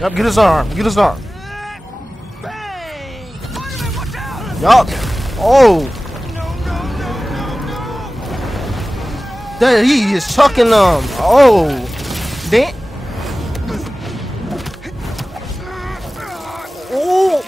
Yup, get his arm. Get his arm. Yup. Oh. No, he is chucking them. Oh. Damn. Oh.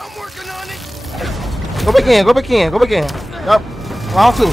I'm working on it. Go back in. Go back in. Go back in. Yup. Round two.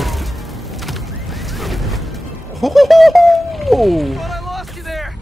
Oh. Thought I lost you there.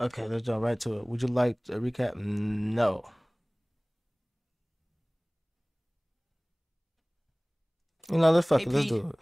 Okay, let's jump right to it. Would you like a recap? No. You know, let's fuck Hey, it. Let's Pete. do it.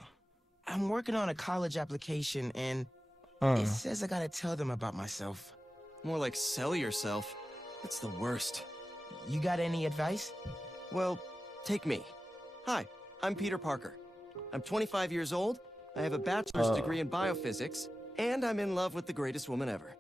I'm working on a college application and Uh, it says I gotta tell them about myself. More like sell yourself. It's the worst. You got any advice? Well, take me. Hi, I'm Peter Parker. I'm 25 years old, I have a bachelor's Oh. degree in biophysics, and I'm in love with the greatest woman ever,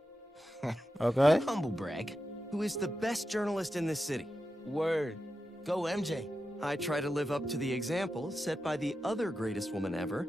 okay. Humble brag. who is the best journalist in this city. Word. Go MJ. I try to live up to the example set by the other greatest woman ever,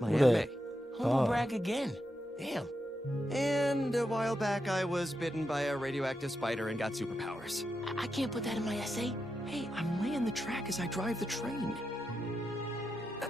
my Who Aunt? May. Humble Oh. brag again. Damn. And a while back, I was bitten by a radioactive spider and got superpowers. I, I can't put that in my essay. Hey, I'm laying the track as I drive the train.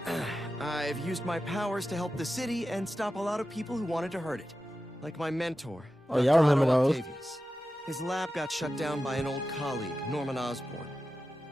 I've used my powers to help the city and stop a lot of people who wanted to hurt it. Like my mentor. Oh, y'all remember Otto those. Octavius. His lab got shut down by an old colleague, Norman Osborn.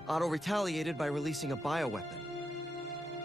Otto retaliated by releasing a bioweapon.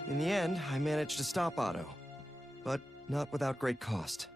In the end, I managed to stop Otto. But not without great cost.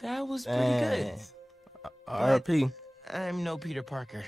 That was pretty Dang. good. R.I.P. I'm no Peter Parker.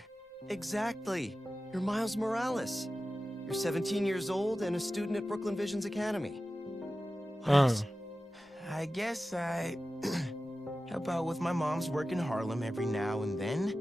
Exactly. You're Miles Morales. You're 17 years old and a student at Brooklyn Visions Academy. Uh, I guess I help out with my mom's work in Harlem every now and then.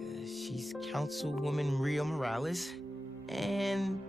Uh, she's Councilwoman Rio Morales. And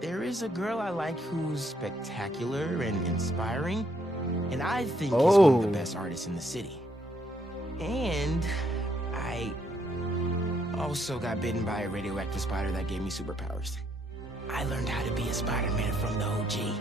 there is a girl I like who's spectacular and inspiring. And I think is one of the Oh. best artists in the city. And I also got bitten by a radioactive spider that gave me superpowers. I learned how to be a Spider-Man from the OG.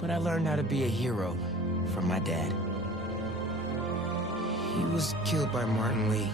But I learned how to be a hero from my dad. He was killed by Martin Li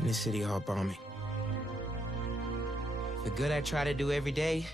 in the City Hall bombing. The good I try to do every day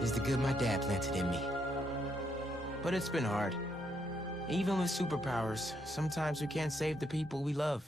is the good my dad planted in me. But it's been hard. Even with superpowers, sometimes we can't save the people we love,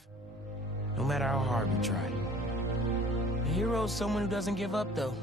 no matter how hard we try. A hero is someone who doesn't give up, though.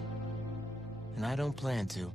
And I don't plan to.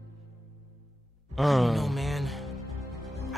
uh. No, man.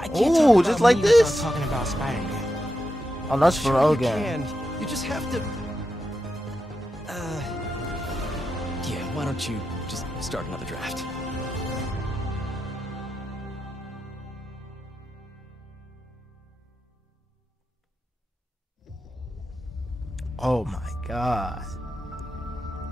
I can't Ooh, talk just like this? Talking about Spider-Man. Oh, that's from Sure old you can. You just have to. Uh. Yeah, why don't you just start another draft? Oh my god.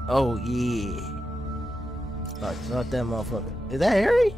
Oh yeah. Like, not that motherfucker. Is that Harry?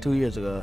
Two years ago.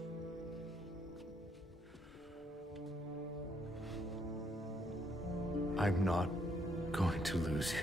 I'm not going to lose you.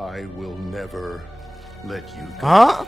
I will never let you go. Huh?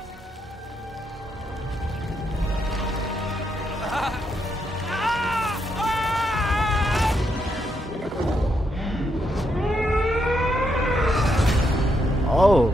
Oh.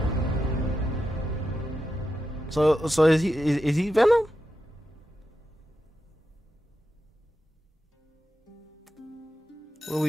So so is he is, is he Venom?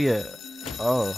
We at? Oh.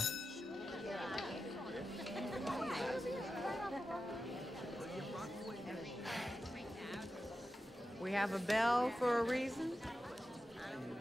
We have a bell for a reason.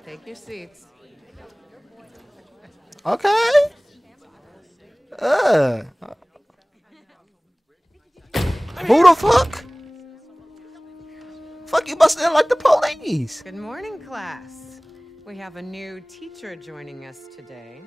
Take your seats. Okay. Uh. Who the fuck? Fuck you busting in like the police. Good morning, class. We have a new teacher joining us today.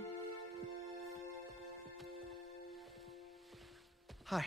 Hi.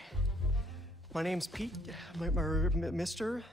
My name's Pete. My, my, Mr.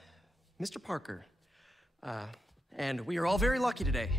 Mr. Parker. Uh, and we are all very lucky today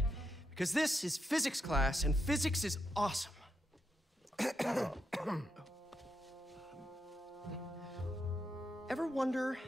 because this is physics class, and physics is awesome. Ever wonder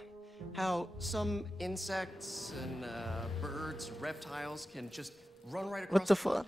how some insects and uh, birds, reptiles can just run right across What the fuck?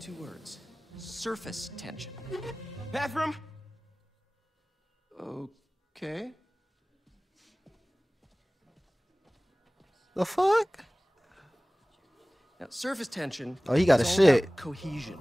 Two words surface tension. Bathroom? Okay. The fuck? Now, surface tension. Oh, he got a shit. about Cohesion.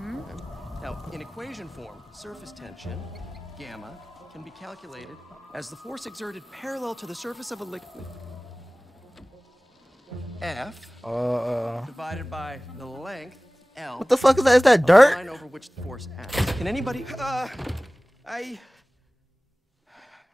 Okay. Now, in equation form, surface tension, gamma, can be calculated as the force exerted parallel to the surface of a liquid. F Uh, divided by the length L. what the fuck is that? Is that dirt? line over which the force acts. Can anybody? Uh, I.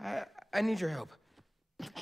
I, I need your help.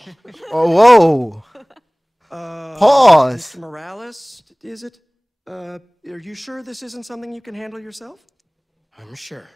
Oh, whoa. Uh, Pause. Mr. Morales, is it? Uh, are you sure this isn't something you can handle yourself? I'm sure.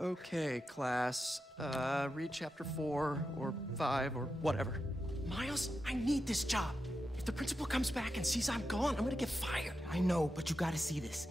Okay, class. Uh, read chapter four or five or whatever. Miles, I need this job. If the principal comes back and sees I'm gone, I'm gonna get fired. I know, but you gotta see this.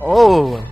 Oh.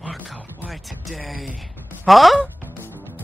Marco, why today? Huh?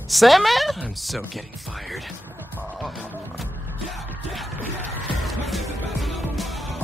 Sandman? I'm so getting fired.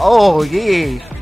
Oh, yeah.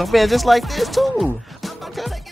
Jump in just like this, too.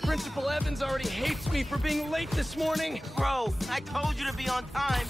Principal Evans already hates me for being late this morning. Bro, I told you to be on time.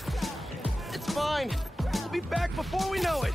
It's fine. We'll be back before we know it.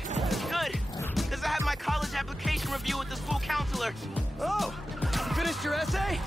Good, because I have my college application review with the school counselor. Oh, you finished your essay?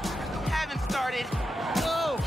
Haven't started. Oh,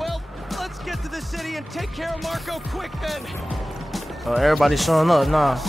well, let's get to the city and take care of Marco quick then. Oh, everybody's showing up. Nah.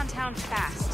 Downtown fast.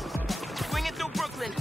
Swinging through Brooklyn.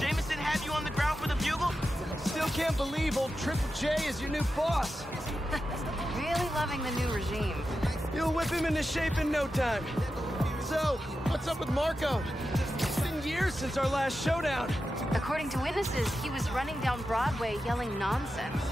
Jameson have you on the ground for the bugle? Still can't believe old Triple J is your new boss. Really loving the new regime. You'll whip him into shape in no time. So, what's up with Marco? It's been years since our last showdown. According to witnesses, he was running down Broadway yelling nonsense.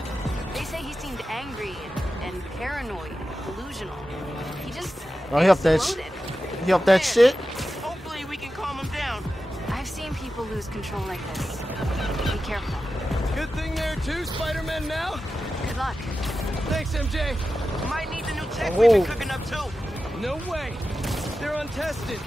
They say he seemed angry and, and paranoid, delusional. He just Oh, he up that sh- exploded. He up that shit? People lose control like this. Be careful. Good thing there are two Spider-Men now. Good luck. Thanks, MJ. Might need the new tech we've Oh. been cooking up too. No way. They're untested.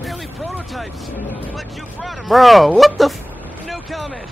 Barely prototypes. But you brought him. Bro, what the f- No comment.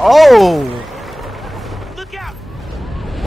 Oh! Look out.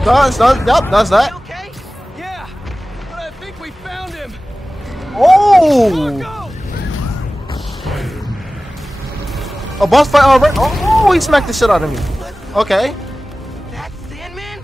That's, that, yep, that's You that. Oh! A boss fight already? Oh, he smacked the shit out of me. Okay. That's Sandman?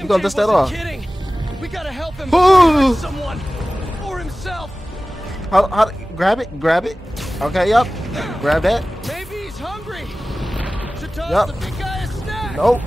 You gonna dust that off? kidding. We gotta help him Ooh. someone or himself. How, how, grab it, grab it. Okay, yep. Grab that. Maybe he's hungry. Should toss Yup. the big guy a snack. Nope.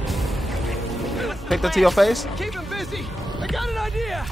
Take that to your face. Keep him busy. I got an idea.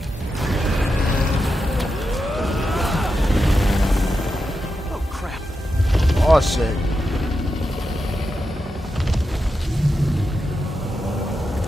Oh, shit.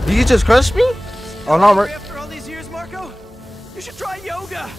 Did you just crush me? Oh, no, Hungry After all these years, Marco, you should try yoga.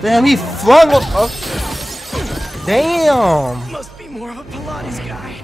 Damn, he flung up. Oh. Damn. Must be more of a Pilates guy.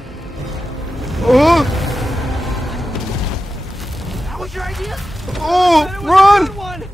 Oh, That was your idea? oh, That was a run.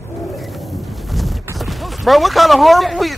Bro, what kind of horror movie?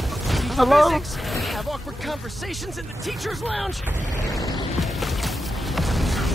Hello? Physics. Have awkward conversations in the teacher's lounge.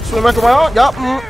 Swim back around? Yup. Mm.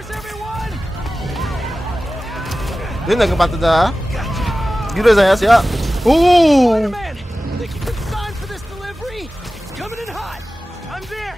This nigga about to die. Get his ass, yup. Ooh. Man, think you can sign for this delivery? It's coming in hot. I'm there.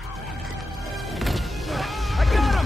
I got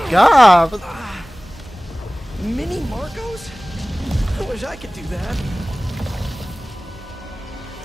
him. God. Mini Marcos? I wish I could do that.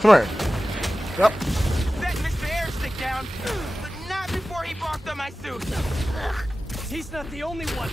Come here. Yup. Set Mr. Airstick down, but not before he barked on my suit. He's not the only one.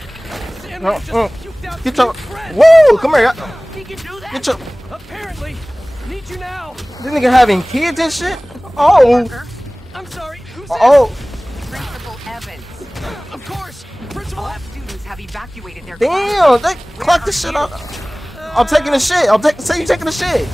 Sandman No, just uh, puked out Get some your. new friends. Woo! Come here. He can do that. Get your. Apparently. Need you now. This nigga having kids and shit? Oh. I'm sorry. Who's that? Oh. Principal Evans. Of course. Principal All students have evacuated their Damn. They clocked this shit up. I'm taking the shit. I'm taking. Say you taking the shit.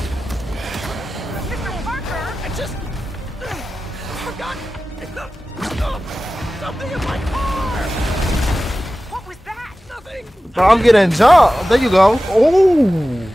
Bro, I'm getting jumped. There you go. Oh.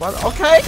Okay.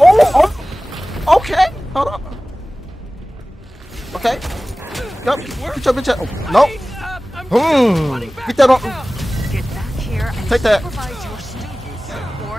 Oh, oh. Okay. Hold on. Okay. Yup. Get your bitch out. Oh, nope. Hmm. Get that on. Take that.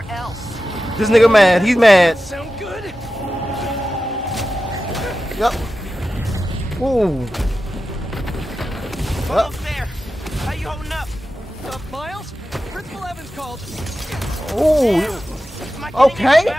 Else. This nigga mad. He's mad. Sound good? Yup. Ooh. Almost there. How you holding up? Uh, Miles, Principal Evans called. Ooh. Am I getting Okay.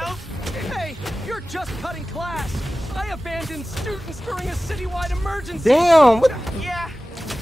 Hey, you're just cutting class. I abandoned students during a citywide emergency. Damn. What? Yeah,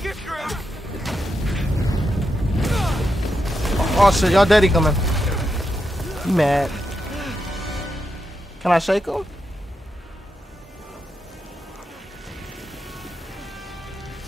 you're screwed. Oh shit. Y'all daddy coming. He mad. Can I shake him?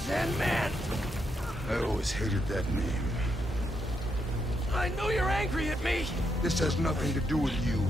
Sandman, I always hated that name. I know you're angry at me. This has nothing to do with you.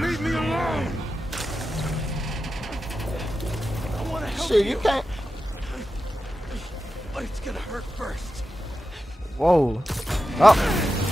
Leave me alone! I want to help Shit, you, you can't. but it's gonna hurt first. Whoa. Oh.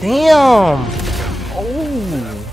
Damn. Oh.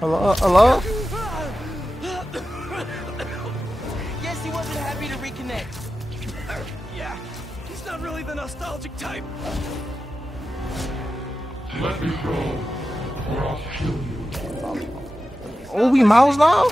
Hello? Uh, hello? Guess he wasn't happy to reconnect. Yeah, he's not really the nostalgic type. Let me go, or I'll kill you. Oh, we mouse now?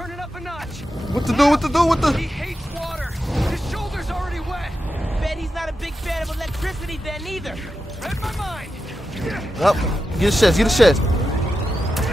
We gotta turn it up a notch. What to do? What to do? What the? He hates water. His shoulder's already wet. Bet he's not a big fan of electricity then either. Read my mind. Yep. Get the shits. Get the shits.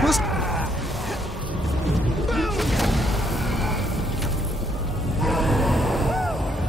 Who's...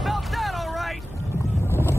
Felt that all right.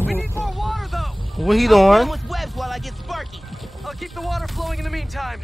We need more water though. What he Dealing doing? with webs while I get Sparky. I'll keep the water flowing in the meantime.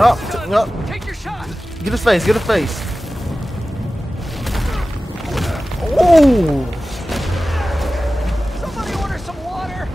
Done. Yup. Take your shot. Get his face. Get his face. Oh. Somebody order some water.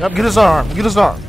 Yep. Get his arm. Get his arm.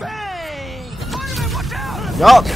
Bang! Fireman, watch out. Yup.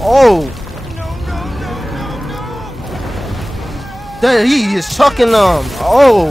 Oh. No, no, no, no, no! That he is chucking them. Oh.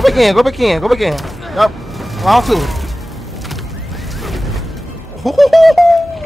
Go back in. Go back in. Go back in. Yup. Round two.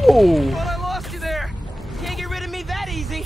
Oh. Thought I lost you there. Can't get rid of me that easy.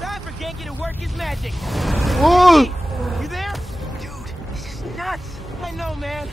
Time for Ganke to work his magic. Ooh. You there? Dude, this is nuts. I know, man.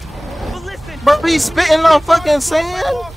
But listen. Bro, he's spitting on fucking sand. Wall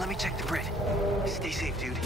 Let me check the grid. Stay safe, dude.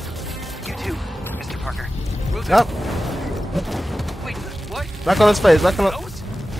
You too, Mr. Parker. Yup. Wait, what? Back on his face. Back on. The... Oh.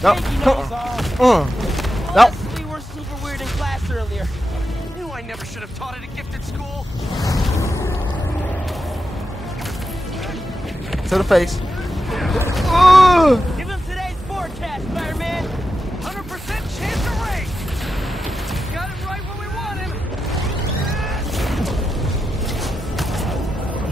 Those? Yup. Ganke knows all. Mm. Yup. Honestly, we're super weird in class earlier. Knew I never should have taught at a gifted school. To the face. Ugh. Give him today's forecast, fireman. 100% chance of rain.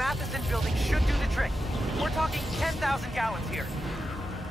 Matheson building should do the trick. We're talking 10,000 gallons here.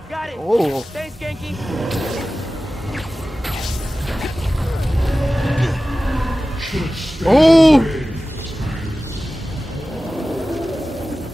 Got it. Oh. Thanks, Ganke. Oh!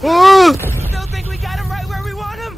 Ah. Oh! Still think we got him right where we want him?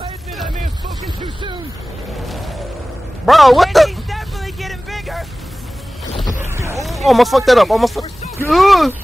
I admit I may have spoken too soon. Bro, what the? He's definitely getting bigger. Almost fucked that up. Almost fucked. Ugh. Ah.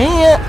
Damn.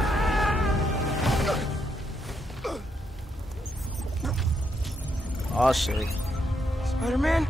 Oh shit. Spider-Man?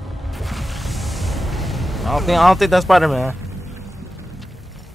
I don't think I don't think that's Spider Man.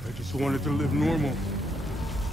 I just wanted to live normal,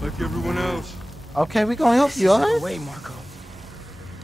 like everyone else. Okay, we gonna help you, alright? Wait, Marco.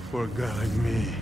For a guy like me,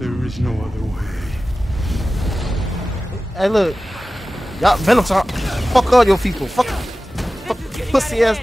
there is no other way. Hey, look, y'all Venom talk. Fuck all your people. Fuck, fuck pussy ass.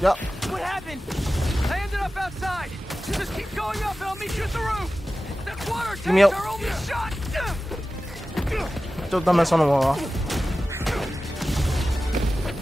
Yup. what happened? I ended up outside. Just keep going up and I'll meet you at the roof. That water tank's our only shot. Throw dumbass on the wall.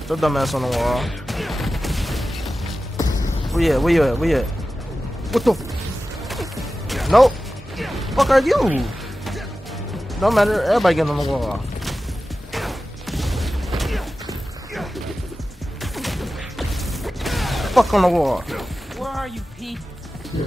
Throw dumbass on the wall. Where you at? Where you at? Where you at? What the? Nope. Fuck are you? Don't matter. Everybody get on the wall. Fuck on the wall. Where are you, Pete? Stay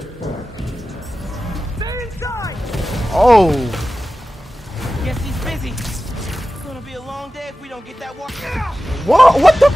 inside. Oh. Guess he's busy. It's gonna be a long day if we don't get that water. What? What the?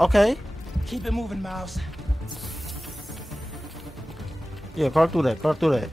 Okay. Keep it moving, Miles. Yeah, car through that. Car through that.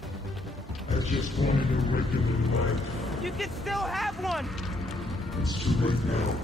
I just wanted a regular life. You can still have one. It's too late now.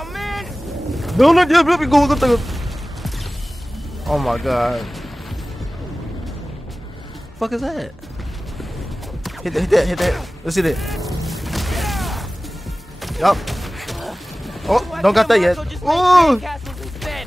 Oh man. No, no, yeah, let me go. Get the... Oh my god. Fuck is that? Hit that, hit that, hit that. Let's hit it. Yup. Oh, don't got that yet. Oh, Castles instead.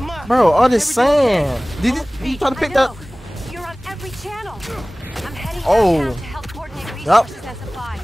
Ma, bro, all this sand. Did you, you try to pick I that? You're on every channel. I'm heading Oh. Yup. resources and supplies.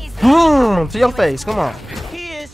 Is Hmm, to your face. Come on. He is.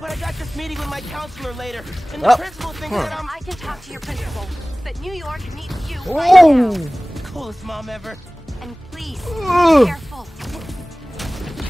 But I got this meeting with my counselor later, and the Yup. principal thinks Hmm. that I'm I can talk to your principal, but New York needs you right Oh. now. coolest mom ever. And please, Ugh. be careful.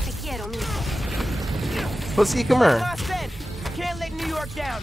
Te quiero, mijo. Pussy, come here. Ma said, can't let New York down.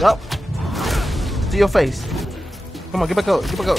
Yup. To your face. Come on, get back up. Get back up.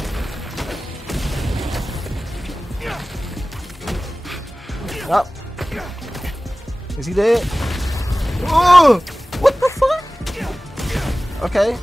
Yup. Is he dead? Oh! What the fuck? Okay.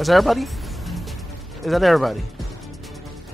Is that everybody? Is that everybody?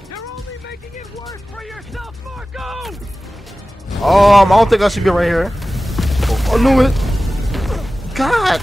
You're only making it worse for yourself, Marco! Um, I don't think I should be right here. Oh, I knew it. God.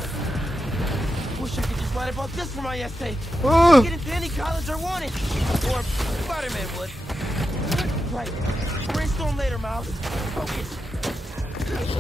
Wish I bought just write about this for my essay. Ugh. Get into any college I wanted. Or Spider-Man would. Right. Brainstorm later, Miles. Focus.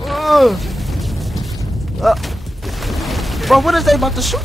Ugh. Uh, bro, what is they about to shoot?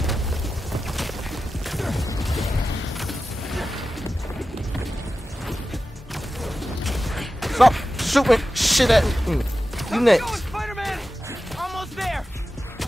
Stop shooting shit at me. You Going, next. Spider-Man! Almost there.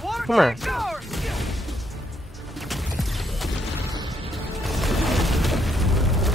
Water Come here.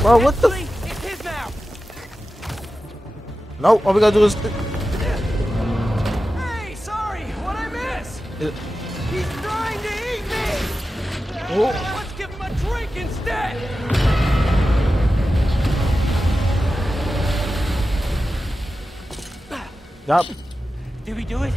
Bro, what the? It's his now. No, all we gotta do is. Hey, sorry. What I miss? Uh, He's trying to eat me. Oh. Let's give him a drink instead. Yup. Did we do it?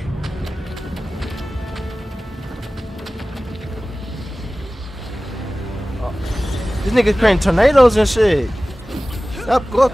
This niggas creating tornadoes and shit. Yup, go up.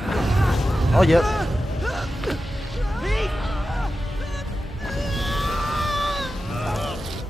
Oh, yep.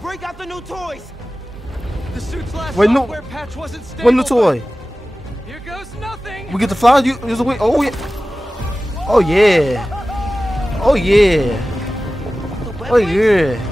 Break out the new toys. The suit's last Wait, no- patch wasn't stable. What new toy? Here goes nothing. We get to fly. You a wing. Oh yeah. Oh yeah. Oh yeah. Oh yeah.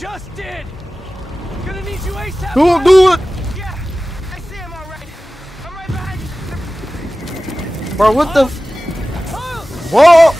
Just did. Gonna need you ASAP. Do it. Do it. Yeah, I see him all right. I'm right behind you. Bro, what the? f- Oh, Whoa!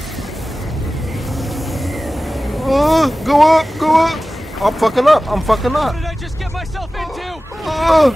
Uh, go up, go up. I'm fucking up. I'm fucking up. what did I just get myself into? Uh,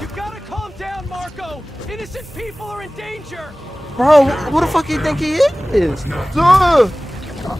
You gotta calm down, Marco. Innocent people are in danger. bro, who the fuck you think he is? Uh,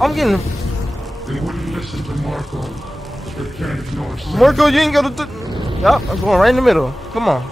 I'm getting. They wouldn't Marco. They can't ignore Sam. Marco, you ain't gonna do. Yup, I'm going right in the middle. Come on.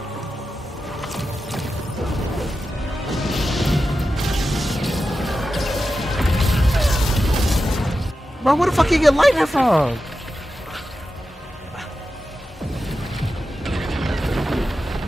Bro, where the fuck you get lightning from?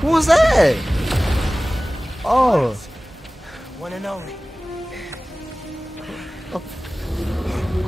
Who was that? Oh, One and only.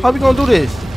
how we gonna do this?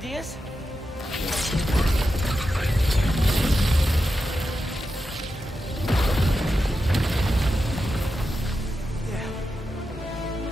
Any ideas?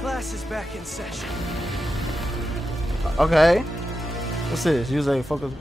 Class is back in session. Okay. What's this? Use a focus.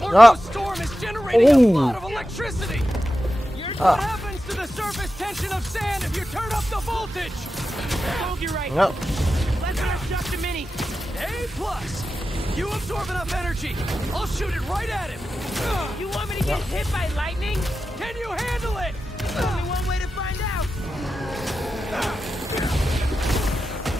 Marco's Ah. storm is generating Ooh. a lot of electricity. What Ah. happens to the surface tension of sand if you turn up the voltage? Bogey right. Yep. Let's not the mini. A plus. You absorb enough energy. I'll shoot it right at him. You want me to get hit by lightning? Can you handle it? Only one way to find out.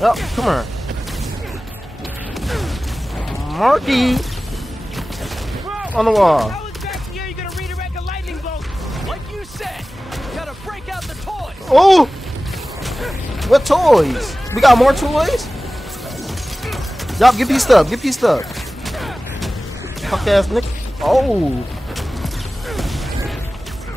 Yep. Come on. Marky Bro, on the wall. how exactly are you gonna redirect a lightning bolt? Like you said, gotta break out the toys. Oh! What toys? We got more toys? Yup, get pieced up, get pieced up. Fuck ass nigga. Oh.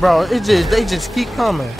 Bro, it just they just keep coming.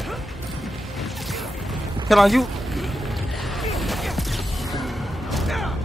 Can I you? Now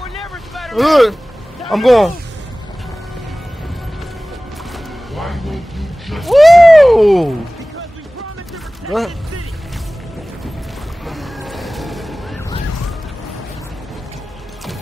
or never, Ugh. I'm going. The city.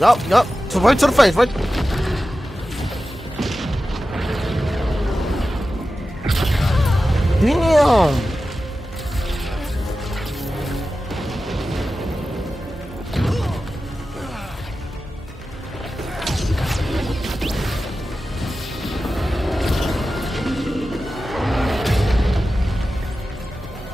Yup, yup. To right to the face, right. Damn.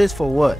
This for what?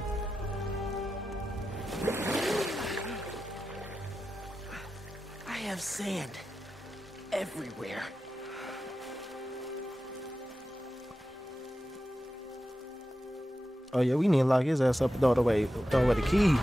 I have sand everywhere. Oh yeah, we need to lock his ass up and throw it away. Throw away the key.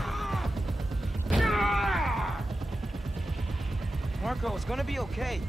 Marco, it's gonna be okay.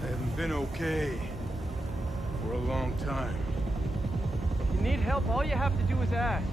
I haven't been okay for a long time. You need help, all you have to do is ask.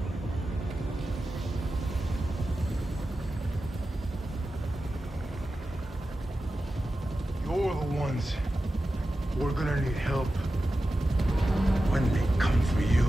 You're the ones who are gonna need help when they come for you.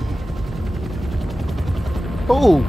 Oh.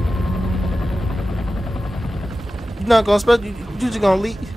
You're not gonna spell? You, you just gonna leave?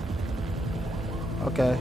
Okay.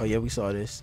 Oh yeah, we saw this.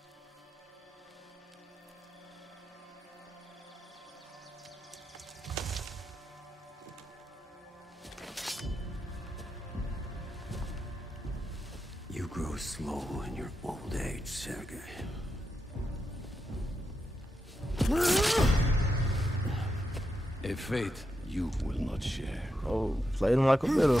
Fate you will not share. Oh, played him like a fiddle.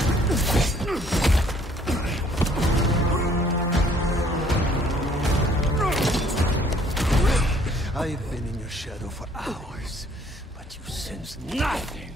I've been in your shadow for hours, but you sense nothing.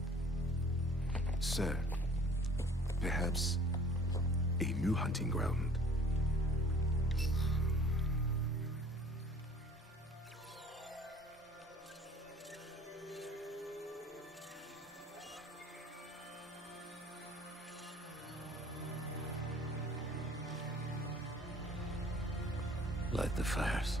Light the fires.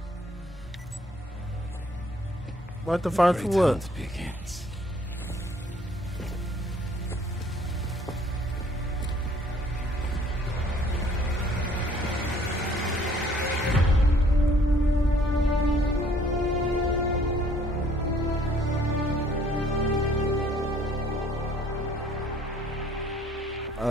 Light the fires for what? begins.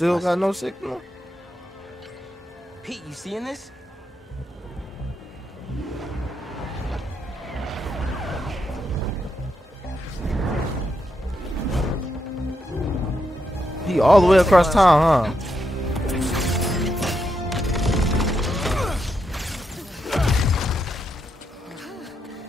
Still got no signal. Pete, you seeing this? He all the way across town, huh?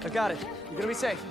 I got it. You're gonna be safe.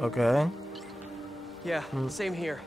Okay. Yeah, same here.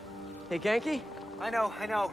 Hey, Ganke? I know, I know.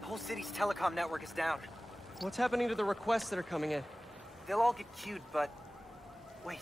The whole city's telecom network is down. What's happening to the requests that are coming in? They'll all get queued, but... Wait.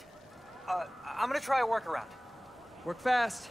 Uh, I- I'm gonna try a workaround. Work fast.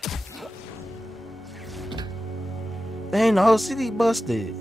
Dang, the whole city busted.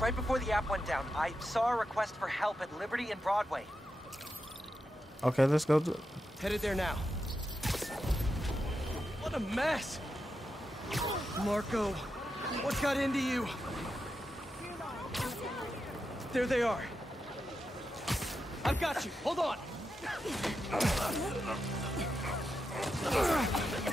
Right before the app went down, I saw a request for help at Liberty and Broadway. Okay, let's go. Do Headed there now. What a mess! Marco, what got into you? There they are. I've got you. Hold on.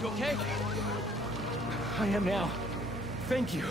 You okay? I am now. Thank you.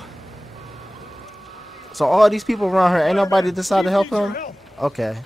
So all these people around here, ain't nobody decide to help him? Okay.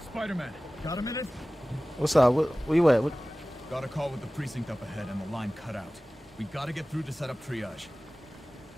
Spider-Man, got a minute? What's up? What, where you at? What, Got a call with the precinct up ahead and the line cut out. We gotta get through to set up triage.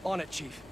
On it, Chief.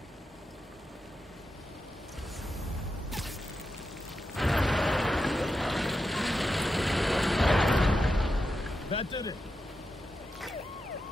That did it.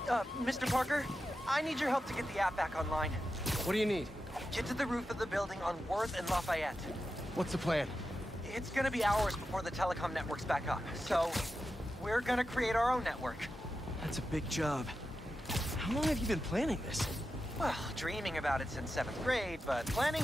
Uh, Mr. Parker, I need your help to get the app back online. What do you need? Get to the roof of the building on Worth and Lafayette. What's the plan? It's gonna be hours before the telecom network's back up, so we're gonna create our own network. That's a big job. How long have you been planning this? Well, dreaming about it since seventh grade, but planning,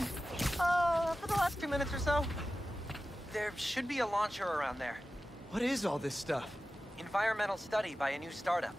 uh, for the last two minutes or so. There should be a launcher around there. What is all this stuff? Environmental study by a new startup.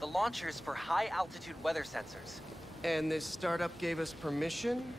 The launcher's for high-altitude weather sensors. And this startup gave us permission?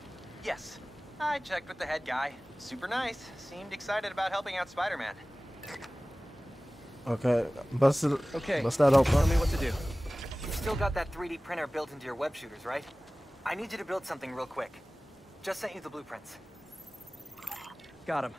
Yes. I checked with the head guy. Super nice. Seemed excited about helping out Spider-Man. okay, bust it. Okay. Bust that open. Tell me what to do. You still got that 3D printer built into your web shooters, right? I need you to build something real quick. Just sent you the blueprints. Got him.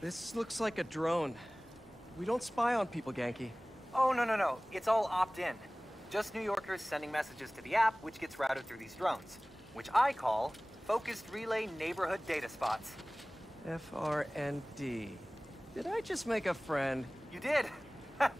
This looks like a drone. We don't spy on people, Ganke. Oh, no, no, no. It's all opt-in. Just New Yorkers sending messages to the app, which gets routed through these drones, which I call Focused Relay Neighborhood Data Spots. FRND. Did I just make a friend? You did.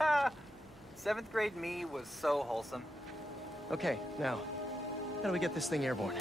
Seventh grade me was so wholesome. Okay, now, how do we get this thing airborne?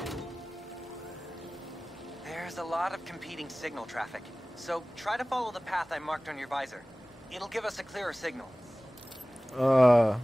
There's a lot of competing signal traffic, so try to follow the path I marked on your visor. It'll give us a clearer signal. Uh.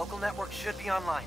Local network should be online.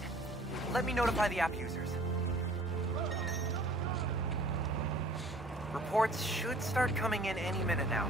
Let me notify the app users. Reports should start coming in any minute now.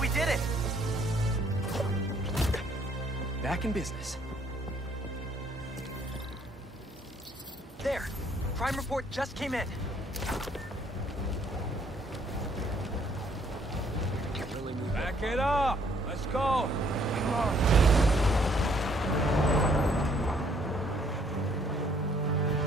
We did it! Back in business. There! Crime report just came in. Back it up! Let's go! Come on.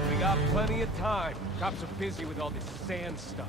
We got plenty of time. Cops are busy with all this sand stuff.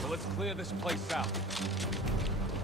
So let's clear this place out.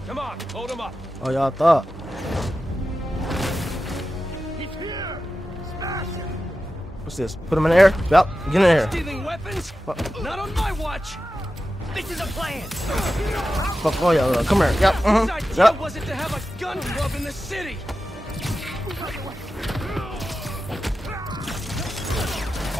Come on, load them up. Oh, y'all thought. He's here! Smash him! What's this? Put him in the air? Yep. Get in the air. Stealing weapons? Not on my watch! This is a plan! Fuck all y'all. uh, Come here. Yep. Mm-hmm. idea Yep. wasn't to have a gun club in the city!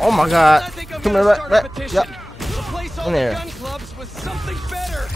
Oh my god. I think I'm Come gonna here. Right, right. Yep. In the there. gun clubs with something better!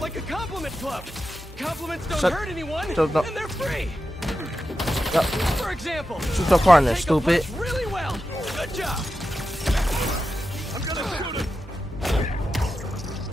Like a compliment club! Compliments don't Shut- hurt anyone, shut up. and they're free! Yep. For example, Shoot your partner, stupid. really well. Good job.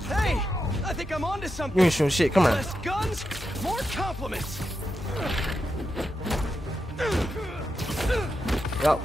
Hey, I think I'm onto something. You ain't shooting shit. Come here. Less guns, more compliments. Yep.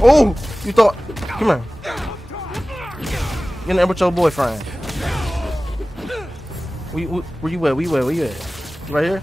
Oh, you thought. Come here. Get in there with your boyfriend. Where you, where you at? Where you at? Where you at? Right here?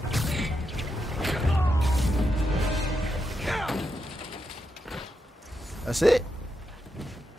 That's it.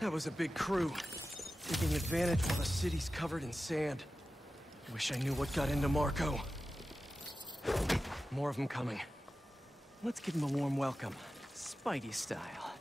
That was a big crew. Taking advantage while the city's covered in sand. Wish I knew what got into Marco. More of them coming. Let's give him a warm welcome. Spidey style.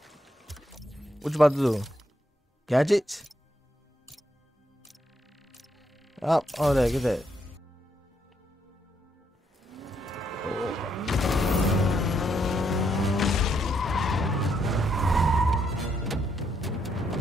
What you about to do? Gadgets? Up, oh there, get that.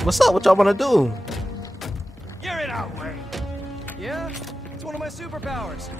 What's up? What y'all wanna do? You're in our way. Yeah, it's one of my superpowers.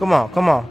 Come on, come on.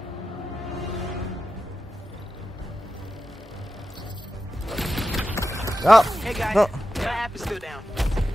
Yup. Hey guys, uh, No. the app is still down.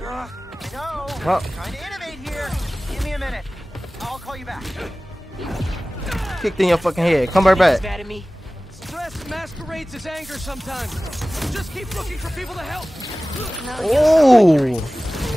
I know. Well. Trying to innovate here. Give me a minute. I'll call you back. Kicked in your fucking head. Come right back. mad at me. Stress masquerades as anger sometimes. Just keep looking for people to help. Oh.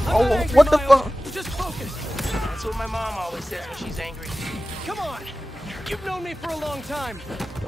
Oh, angry, what the Miles. fuck? Just focus. That's what my mom always says when she's angry. Come on. You've known me for a long time.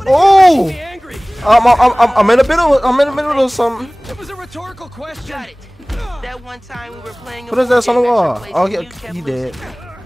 Oh. Angry. I'm, I'm, I'm, I'm in the middle. I'm in the middle of something. It was a rhetorical question. Got it. That one time we were playing. a What is that on the wall? Oh, place yeah, and you kept he did.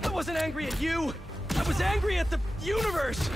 I wasn't angry at you. I was angry at the universe.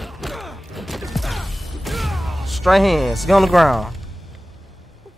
Straight hands. Get on the ground.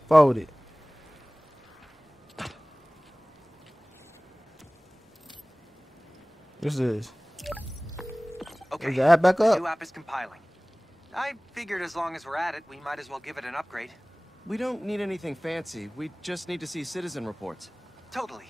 Fold it. What's this? Okay. Is the app back The up? new app is compiling. I figured as long as we're at it, we might as well give it an upgrade. We don't need anything fancy. We just need to see citizen reports. Totally.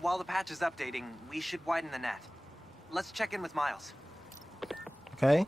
While the patch is updating, we should widen the net. Let's check in with Miles. Okay.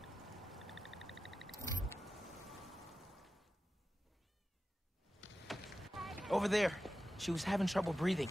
Over there. She was having trouble breathing.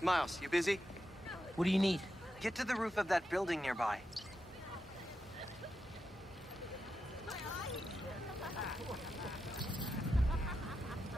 Miles, you busy? What do you need? Get to the roof of that building nearby.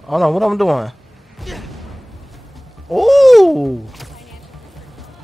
Hold on. What I'm doing? Oh.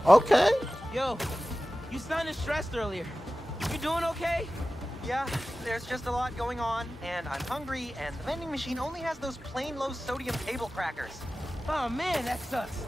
Okay. Yo, you sounded stressed earlier. You doing okay? Yeah, there's just a lot going on, and I'm hungry, and the vending machine only has those plain low sodium table crackers. Oh man, that sucks.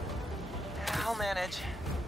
I'll manage.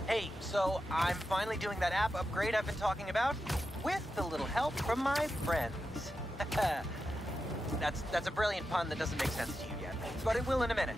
Hey, so I'm finally doing that app upgrade I've been talking about, with a little help from my friends. that's that's a brilliant pun that doesn't make sense to you yet, but it will in a minute.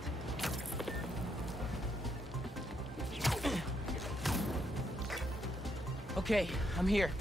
Okay, I'm here.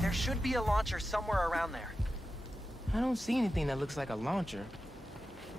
There should be a launcher somewhere around there. I don't see anything that looks like a launcher.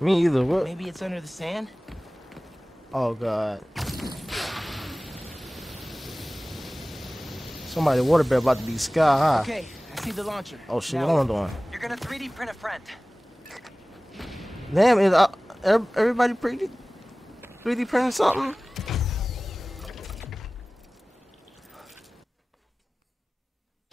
Me either. What? Maybe it's under the sand? Oh god. Somebody water bear about to be sky high. Okay, I see the launcher. Oh shit, Now what am I doing? You're gonna 3D print a friend. Damn, is uh, ev- everybody pretty 3D printing something?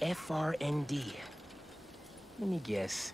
FRND. Let me guess.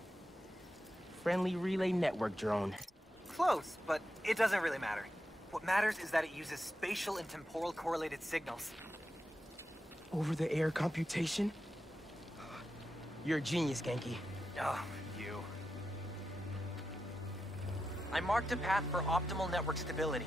Friendly Relay Network drone. Close, but it doesn't really matter. What matters is that it uses spatial and temporal correlated signals. Over-the-air computation? You're a genius, Ganke. Oh, you. I marked a path for optimal network stability.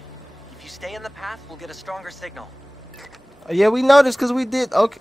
If you stay in the path, we'll get a stronger signal. Uh, Yeah, we noticed because we did. Okay. Okay,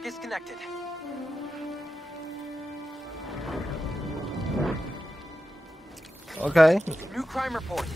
network is connected. Okay. New crime report.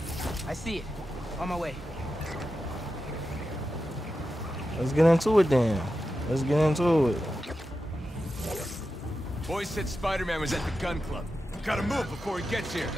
I see it. On my way. Let's get into it then. Let's get into it. Boys said Spider-Man was at the gun club. Gotta move before he gets here.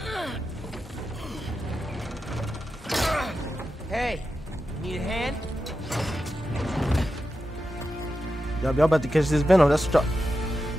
Hey, need a hand? Y'all, about to catch this venom. That's what.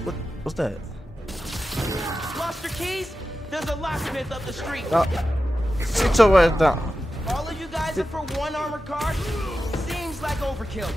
What? What's that? Lost your keys? There's a locksmith up the street. Uh, sit your ass down. All of you guys are for one armored car? Seems like overkill.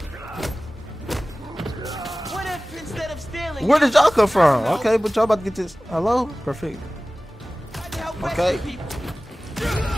What if instead of stealing, Where did y'all come from? Okay, but y'all about to get this. Hello? Perfect. Okay.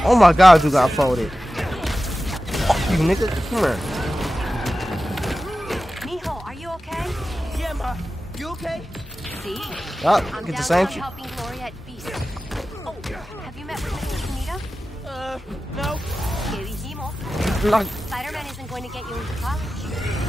Oh my god, you got folded. Fuck you, nigga. Come here. See? Yup, I'm get the down same on helping Gloria at Feast. Oh, have you met with Mr. Sumida? Uh, no. Que dijimos? Like- Spider-Man isn't going to get you into college.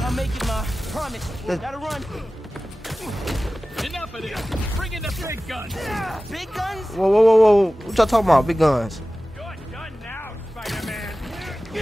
I'll make it, ma. Promise. The- Gotta run. Enough of this! Bring in the big guns! Big guns? Whoa, whoa, whoa, whoa. What y'all talking about? Big guns. You're done now, Spider-Man!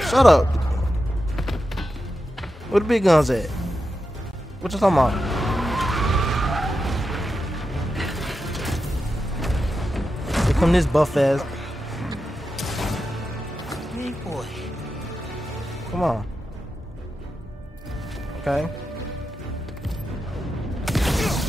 Shut up. Where the big guns at? What y'all talking about? Come this buff ass. Big boy. Come on. Okay.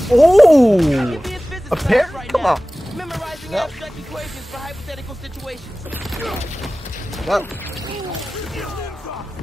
Oh! A pair? Come on. Memorizing Yep. abstract equations for hypothetical situations.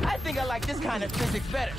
I think I like this kind of physics better.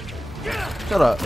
Shut up.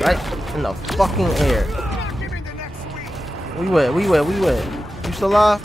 Right in the fucking air. We wet, we wet, we wet. You still alive?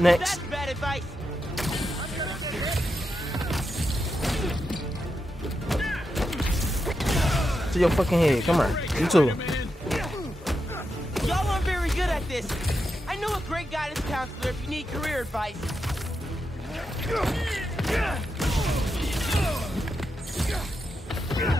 Next. To your fucking head. Come on. You too. Y'all aren't very good at this. I know a great guidance counselor if you need career advice.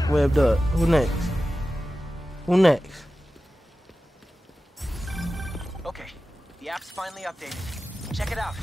Webbed up. Who next? Who next? Okay, the app's finally updated. Check it out.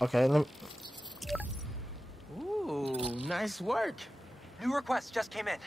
Okay, let me. Ooh, nice work. New requests just came in.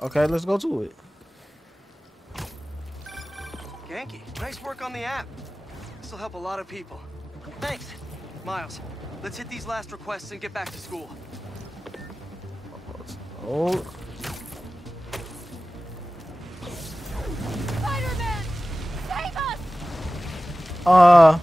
Okay, let's go to it. Ganke, nice work on the app. This will help a lot of people. Thanks. Miles, let's hit these last requests and get back to school. Oh, Spider-Man! Save us! uh,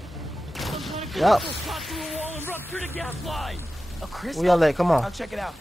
yep. Shot through a wall and ruptured a gas line! A crystal? Where y'all at? Come on. I'll check it out.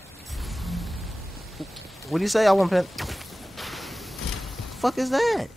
What do you say? I want pen. Fuck is that?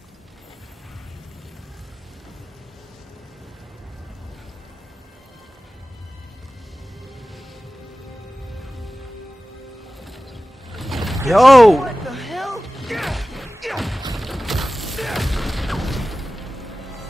Yo! What the hell?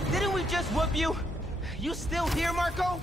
Didn't we just whoop you? You still here, Marco?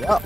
Yup.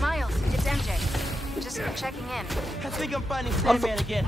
Miles, it's MJ. Just checking in. I think I'm finding Sandman again.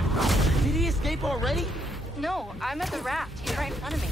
Did he escape already? No, I'm at the raft. He's right in front of me.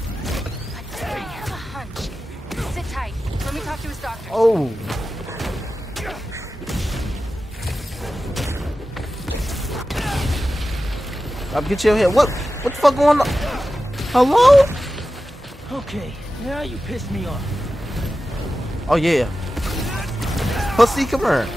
But I have a hunch. Sit tight. Let me talk to his doctor. Oh. I'll get your here. What? What the fuck going on? Hello? Okay, now you pissed me off. Oh yeah. Pussy, come here.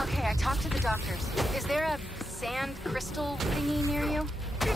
Okay, I talked to the doctors. Is there a sand crystal thingy near you?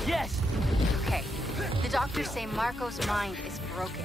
Yes. Okay. The doctors say Marco's mind is broken.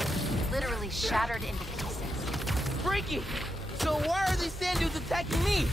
Literally shattered into pieces. Freaky! So why are these sand dudes attacking me?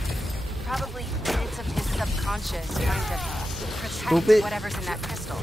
Probably bits of his subconscious trying to protect Stupid. whatever's in that crystal.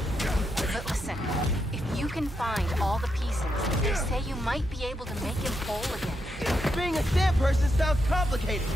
But listen, if you can find all the pieces, they say you might be able to make him whole again. Being a sand person sounds complicated.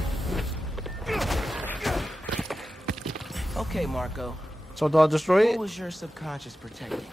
Okay, Marco. So do I destroy it? What was your subconscious protecting?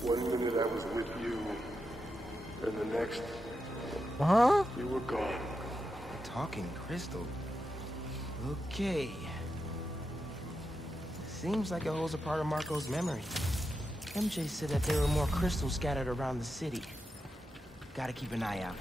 One minute I was with you, and the next, Huh? you were gone. Talking crystal. Okay. Seems like it holds a part of Marco's memory. MJ said that there were more crystals scattered around the city. Gotta keep an eye out.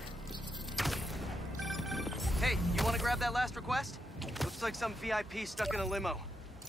Hey, you want to grab that last request? Looks like some VIP stuck in a limo.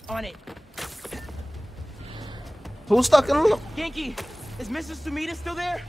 On it. Who's stuck in a limo? Ganke, is Mrs. Sumida still there?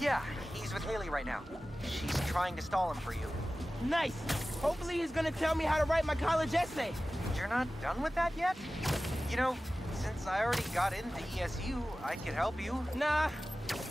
Yeah, he's with Haley right now. She's trying to stall him for you. Nice. Hopefully he's gonna tell me how to write my college essay. You're not done with that yet? You know, since I already got into ESU, I could help you. Nah,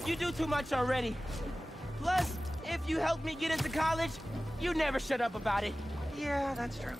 you do too much already. Plus, if you help me get into college, you never shut up about it. Yeah, that's true.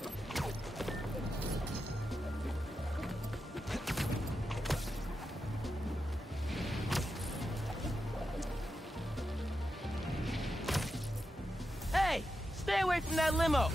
Hey, stay away from that limo.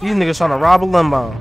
These niggas trying to rob a limo.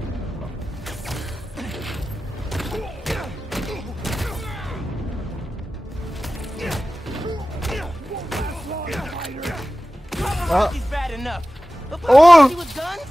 Uh, He's bad enough. But Oh! oh! with guns?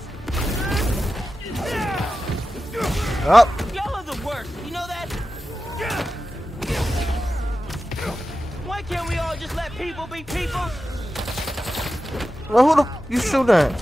Up. Y'all are the worst. You know that? Why can't we all just let people be people? Well, who the you shooting at?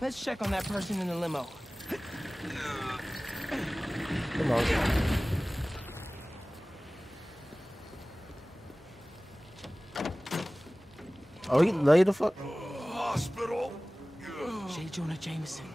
Let's check on that person in the limo. Come on. Oh, he lay the fuck. Hospital. J. Jonah Jameson.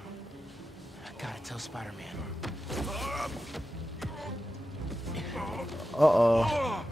I gotta tell Spider-Man. Uh, Uh oh.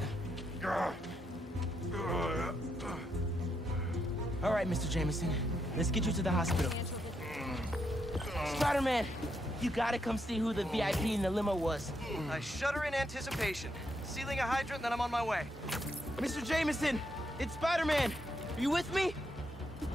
All right, Mr. Jameson. Let's get you to the hospital. Spider-Man, you gotta come see who the VIP in the limo was. I shudder in anticipation. Sealing a hydrant, then I'm on my way. Mr. Jameson, it's Spider-Man. Are you with me?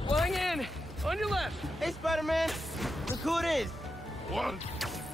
Flying in! On your left! Hey, Spider-Man. Look who it is. What?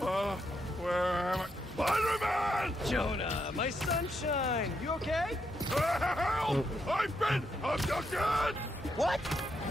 Uh, where am I? Spider-Man! Jonah, my sunshine! You okay? Help! I've been abducted! What?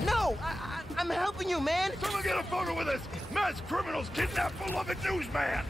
No, I, I, I'm helping you, man. Someone get a photo with us. Mass criminals kidnap beloved newsman!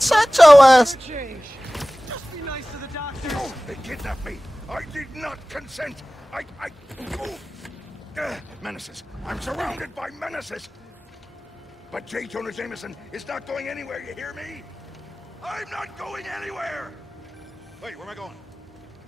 Shut your ass. Change. Just be nice to the doctor. Oh, they kidnapped me! I did not consent! I... I... Oh. Uh, menaces. I'm surrounded by menaces! But J. Jonah Jameson is not going anywhere, you hear me? I'm not going anywhere! Wait, where am I going?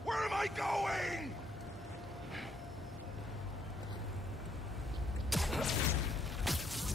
Where am I going?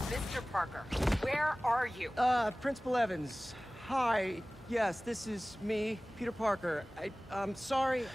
Mr. Parker, where are you? Uh, Principal Evans. Hi. Yes, this is me, Peter Parker. I, I'm sorry.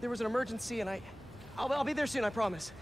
There was an emergency, and I, I'll, I'll be there soon. I promise.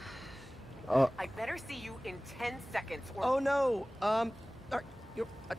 Uh, I better see you in 10 seconds or... Oh no. Um, are, you're uh,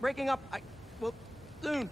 breaking up. I, well, soon.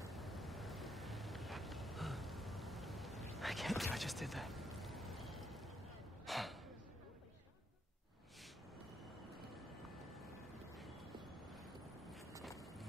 I can't believe I just did that.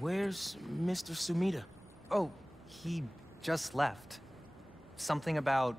Where's Mr. Sumida? Oh, he just left. Something about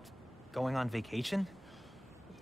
going on vacation?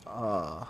Uh.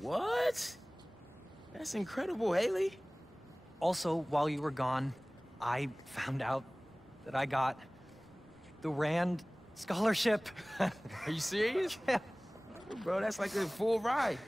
What? That's incredible, Haley. Also, while you were gone, I found out that I got the Rand scholarship. Are you serious? Yeah. Bro, that's like a full ride.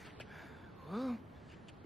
Well,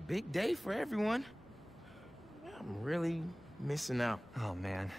big day for everyone. I'm really missing out. Oh, man.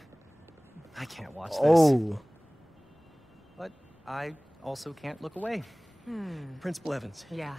I can't watch this. Oh. But I also can't look away. Hmm. Principal Evans. Yeah.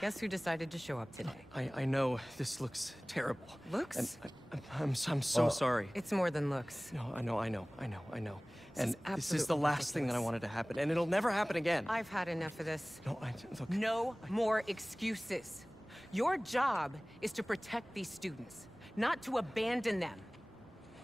Guess who decided to show up today? I, I know this looks terrible. Looks? I, I'm, I'm, I'm so Uh, sorry. It's more than looks. No, I know, I know, I know, I know. This and is this is the absolutely last thing that I wanted to happen, and it'll never happen again. I've had enough of this. No, I look. No more excuses. Your job is to protect these students, not to abandon them.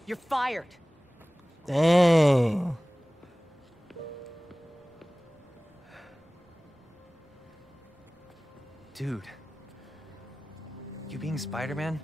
You're fired. Dang. Dude. You being Spider-Man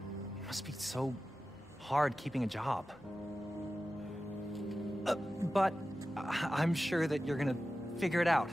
must be so hard keeping a job. Uh, but I'm sure that you're gonna figure it out.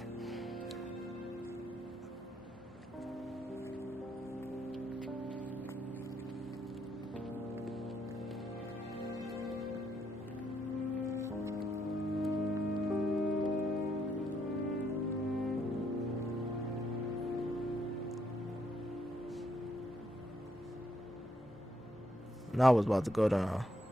I was about to go down.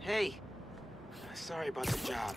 Hey, sorry about the job.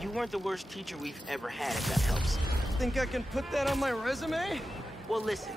You weren't the worst teacher we've ever had, if that helps. Think I can put that on my resume? Well, listen.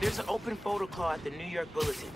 There's an open photo call at the New York Bulletin.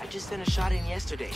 I just sent a shot in yesterday.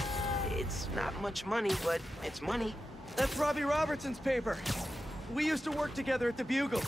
It's not much money, but it's money. That's Robbie Robertson's paper. We used to work together at the Bugle.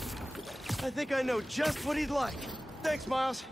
I think I know just what he'd like. Thanks, Miles.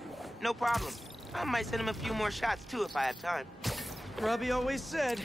No problem. I might send him a few more shots, too, if I have time. Robbie always said,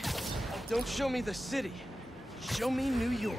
don't show me the city. Show me New York.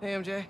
Hey, MJ.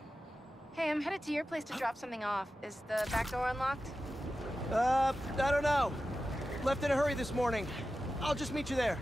Hey, I'm headed to your place to drop something off. Is the back door unlocked? Uh, I don't know. Left in a hurry this morning. I'll just meet you there.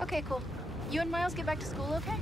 Okay, cool. You and Miles get back to school, okay?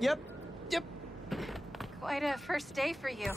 Yep. Yep. Quite a first day for you.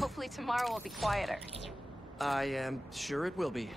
Hopefully tomorrow will be quieter. I am sure it will be.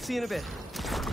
See you in a bit.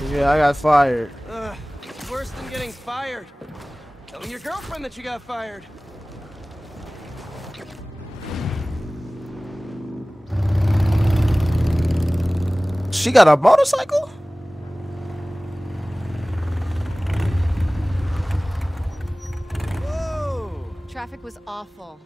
Yeah, I got fired. Ugh, worse than getting fired. Telling your girlfriend that you got fired. She got a motorcycle? Whoa! Traffic was awful.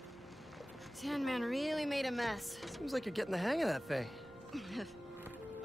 Sandman really made a mess. Seems like you're getting the hang of that thing.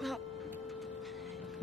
well,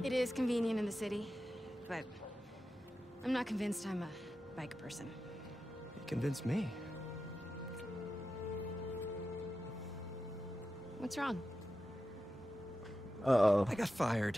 it is convenient in the city, but I'm not convinced I'm a bike person. You convinced me. What's wrong? Uh-oh. I got fired.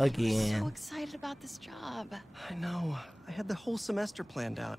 Again. I'm so excited about this job. I know. I had the whole semester planned out.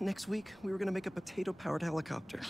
Next week, we were gonna make a potato-powered helicopter.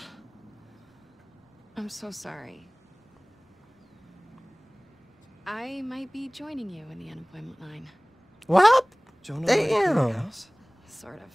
I'm so sorry. I might be joining you in the unemployment line. What? Jonah Damn. House? Sort of.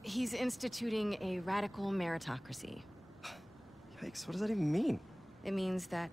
He's instituting a radical meritocracy. Yikes, what does that even mean? It means that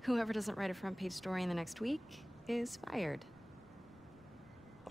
whoever doesn't write a front page story in the next week is fired.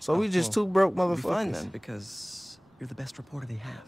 So we just Well, two broke motherfuckers. fine then, because you're the best reporter they have.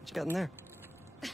What you got in there?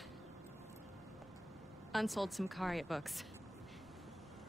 Unsold Symkaria books.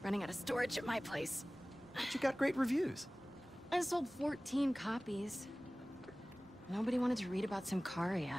Running out of storage at my place. But you got great reviews. I sold 14 copies. Nobody wanted to read about Symkaria.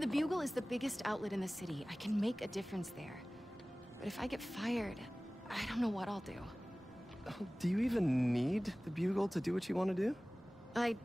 The Bugle is the biggest outlet in the city. I can make a difference there. But if I get fired, I don't know what I'll do. Oh, do you even need the Bugle to do what you want to do? I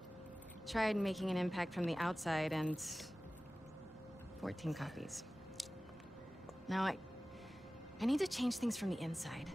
tried making an impact from the outside and 14 copies. Now I I need to change things from the inside.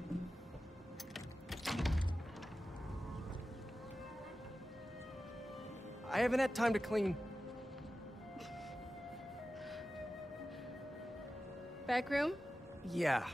I haven't had time to clean. Back room? Yeah.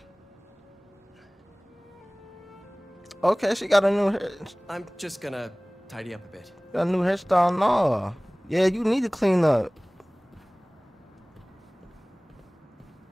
Okay, she got a new hair. I'm just gonna tidy up a bit. Got a new hairstyle. No. Yeah, you need to clean up.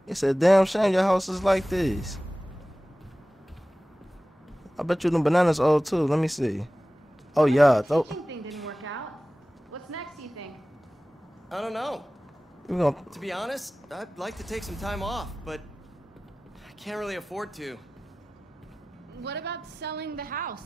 It's a damn shame your house is like this. I bet you the bananas old too. Let me see. Oh yeah. Th thing didn't work out. What's next, you think? I don't know. we gonna To be honest, I'd like to take some time off, but I can't really afford to. What about selling the house?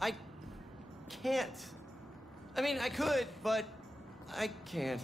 I can't. I mean, I could, but I can't.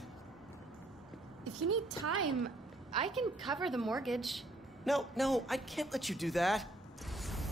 If you need time, I can cover the mortgage. No, no, I can't let you do that.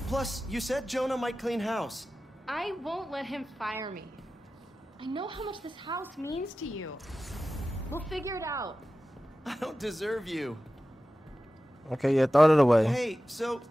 Plus, you said Jonah might clean house. I won't let him fire me. I know how much this house means to you. We'll figure it out. I don't deserve you. Okay, yeah, throw it away. Hey, so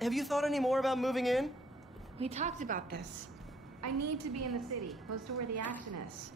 have you thought any more about moving in? We talked about this. I need to be in the city, close to where the action is.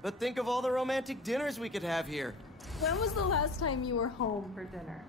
But think of all the romantic dinners we could have here. When was the last time you were home for dinner?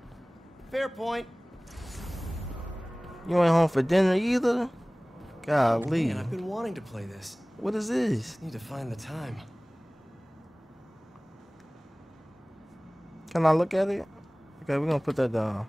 Fair point. You ain't home for dinner either. Golly. Man, I've been wanting to play this. What is this? Need to find the time. Can I look at it? Okay, we're gonna put that down.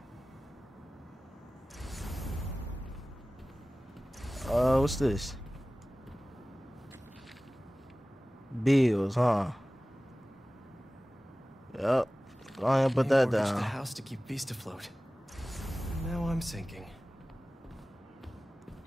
Uh, what's this? Bills, huh? Yep. Go ahead and put that down. the house to keep Feast afloat. Now I'm sinking.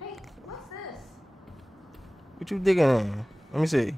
Hey, what's this? What you digging in? Let me see.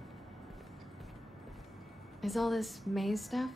Is all this May's stuff?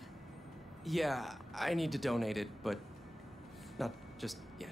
Yeah, I need to donate it, but not just yet.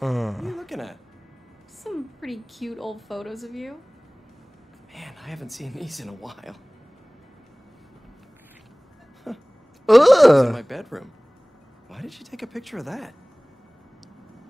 What are Mm. you looking at? Some pretty cute old photos of you. Man, I haven't seen these in a while. Ugh. In my bedroom. Why did she take a picture of that?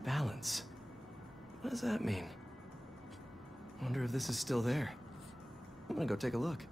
Balance. What does that mean? Wonder if this is still there. I'm gonna go take a look.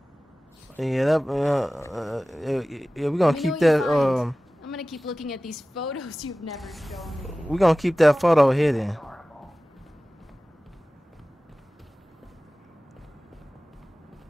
Yeah, that. Uh, uh, yeah, yeah, we're gonna Let me keep that. what you find. Um, I'm gonna keep looking at these photos you've never shown me. we're gonna keep that photo hidden.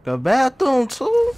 The bathroom too.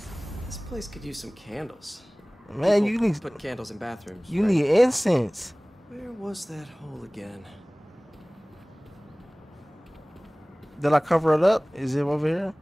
This place could use some candles. Man, People you need put candles in bathrooms. you right? need incense. Where was that hole again? Did I cover it up? Is it over here?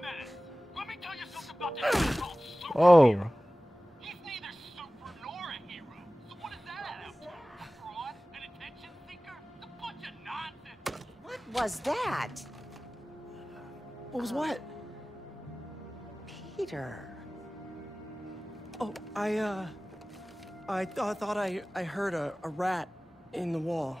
I thought I, I heard a, a rat in the wall.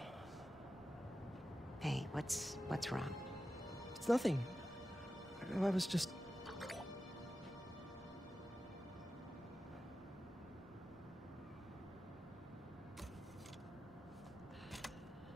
Hey, what's what's wrong? It's nothing. I, I was just...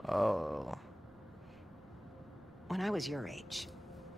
oh. When I was your age,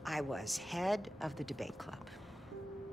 I was head of the debate club,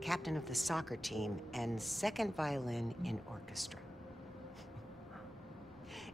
captain of the soccer team, and second violin in orchestra.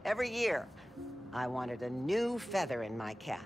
Every year, I wanted a new feather in my cap.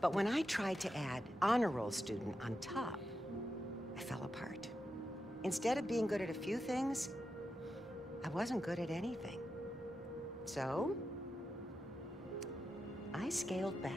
But when I tried to add honor roll student on top, I fell apart. Instead of being good at a few things, I wasn't good at anything. So, I scaled back.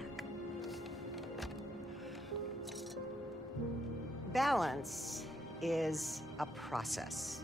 Balance is a process,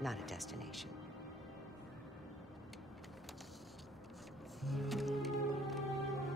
not a destination.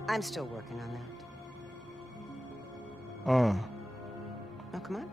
I'm still working on that. Uh. Oh, come on.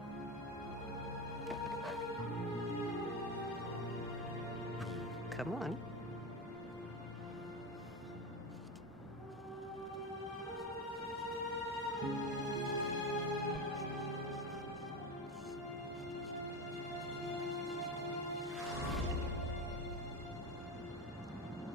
Come on.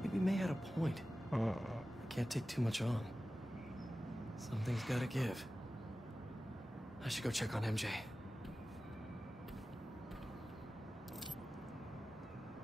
Maybe May had a point. Uh. I can't take too much on. Something's gotta give. I should go check on MJ.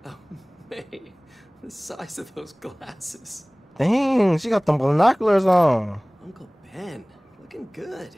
Oh, May. The size of those glasses. Dang, she got them binoculars on. Uncle Ben, looking good.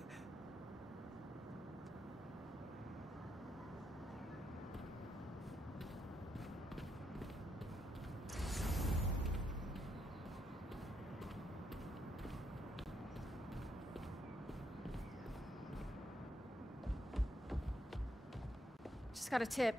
Just got a tip.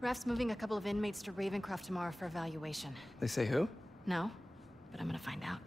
Raft's moving a couple of inmates to Ravencroft tomorrow for evaluation. They say who? No, but I'm gonna find out.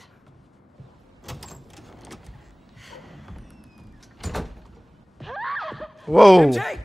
Whoa. MJ!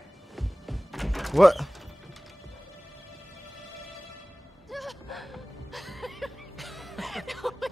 What?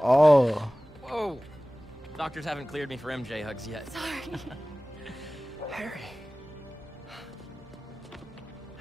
Oh. Whoa. Doctors haven't cleared me for MJ hugs yet. Sorry. Harry.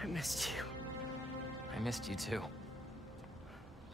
I missed you. I missed you too.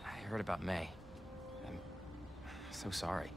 I heard about May. I'm so sorry.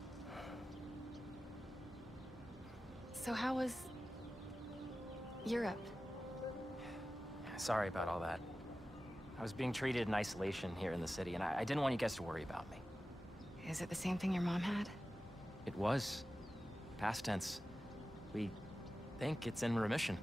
So how was Europe? Sorry about all that. I was being treated in isolation here in the city, and I, I didn't want you guys to worry about me. Is it the same thing your mom had? It was. Past tense. We think it's in remission.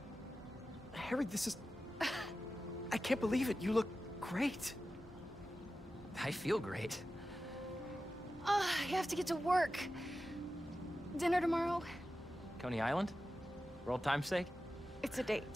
Harry, this is... I can't believe it. You look great. I feel great. Oh, you have to get to work. Dinner tomorrow? Coney Island? For old time's sake? It's a date.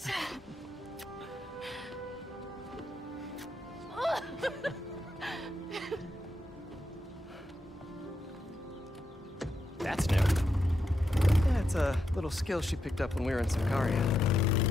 That's new. Yeah, it's a little skill she picked up when we were in Symkaria.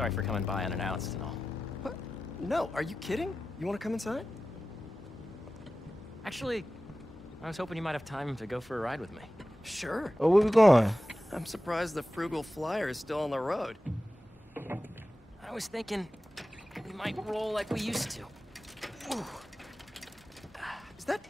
Sorry for coming by unannounced and all. What? No, are you kidding? You want to come inside? Actually, I was hoping you might have time to go for a ride with me. Sure. Oh, where we going? I'm surprised the Frugal Flyer is still on the road. I was thinking we might roll like we used to. Ooh. Is that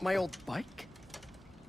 my old bike?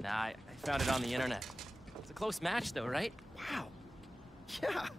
Nah, I, I found it on the internet. It's a close match though, right? Wow. Yeah.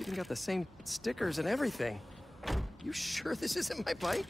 Even got the same stickers and everything. You sure this isn't my bike?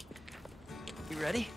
You ready?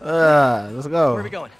Uh, let's go. Where are we going?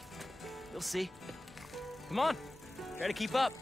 You'll see. Come on. Try to keep up.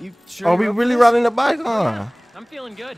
You sure? Are we really riding the bike, huh? I'm feeling good.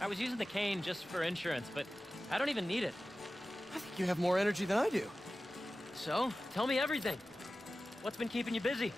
I was using the cane just for insurance, but I don't even need it. I think you have more energy than I do. So, tell me everything. What's been keeping you busy?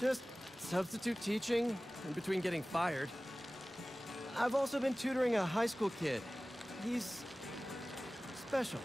Just substitute teaching in between getting fired. I've also been tutoring a high school kid. He's special.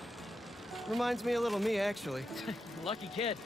Reminds me a little me, actually. Lucky kid.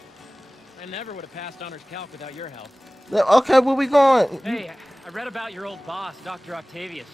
I never would have passed honors calc without your help. Okay, where we going? Hey, I read about your old boss, Dr. Octavius.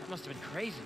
That must have been crazy.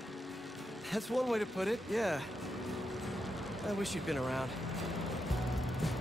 That's one way to put it, yeah. I wish you'd been around.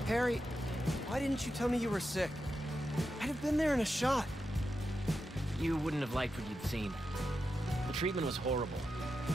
Harry, why didn't you tell me you were sick? I'd have been there in a shot. You wouldn't have liked what you'd seen. The treatment was horrible.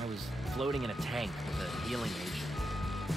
I was floating in a tank with a healing agent.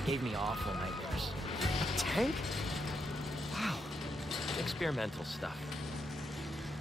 It gave me awful nightmares. A tank? Wow. Experimental stuff.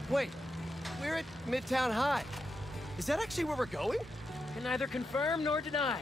Wait, we're at Midtown High. Is that actually where we're going? Can neither confirm nor deny.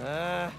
Uh...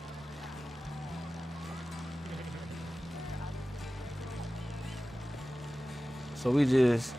So we just...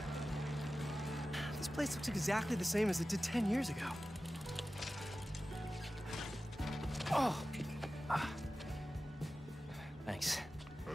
This place looks exactly the same as it did 10 years ago. Oh! Ah.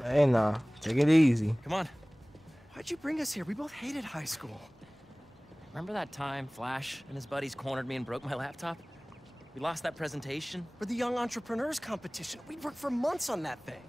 Hey, nah. Take it easy. Come on. Why'd you bring us here? We both hated high school. Remember that time Flash and his buddies cornered me and broke my laptop? We lost that presentation, For the Young Entrepreneurs Competition. We'd worked for months on that thing.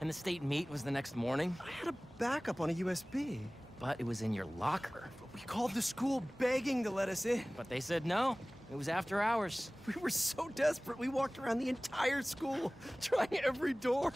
and the state meet was the next morning. I had a backup on a USB. But it was in your locker. We called the school begging to let us in. But they said no. It was after hours. We were so desperate, we walked around the entire school, trying every door.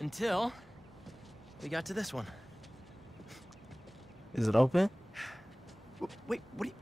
Until we got to this one. Is it open? Wait, what do you...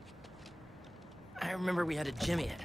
I remember we had to jimmy it.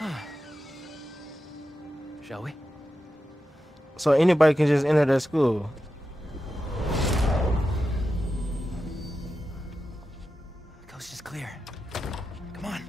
Shall we? So anybody can just enter that school. The coast is clear. Come on.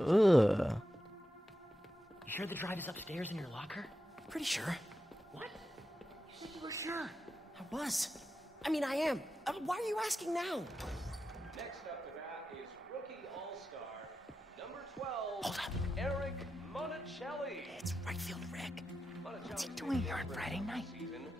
Ugh. You sure the drive is upstairs in your locker? Pretty sure. What? You said you were sure. I was. I mean, I am. Uh, why are you asking now? Next up to bat is rookie all-star, number 12, Hold up. Eric Monticelli. It's right field Rick. What's he doing here on Friday night?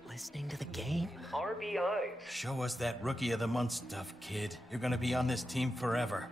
Listening to the game? RBI. Show us that Rookie of the Month stuff, kid. You're gonna be on this team forever.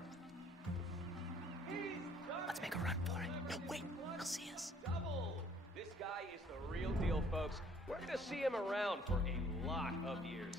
Let's make a run for it. No, wait. He'll see us. Double. This guy is the real deal, folks. We're gonna see him around for a lot of years.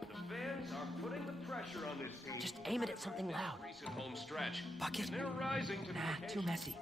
The fans are putting the pressure on this team. Just aim it at something loud. Recent home stretch. Bucket. And they're rising to Nah, occasion. too messy.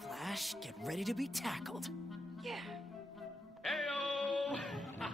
Flash, get ready to be tackled. Yeah. Heyo!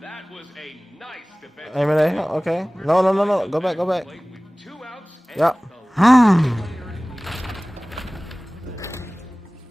that was a nice defense. Aim it at Okay. No, no, no, no. Go back. Go back. Two outs Yep.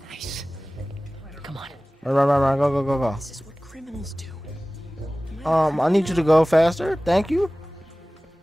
Nice. Come on. Right, right, right, right. Go, go, go, go. This is what criminals do. Um, I need you to go faster. Thank you.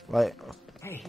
Like, Hey,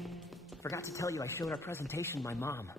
forgot to tell you I showed our presentation my mom.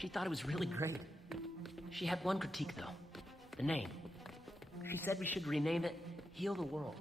She thought it was really great. She had one critique though. The name. She said we should rename it Heal the World.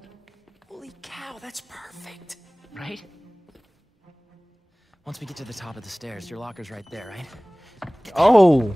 Holy cow, that's perfect. Right? Once we get to the top of the stairs, your locker's right there, right? oh,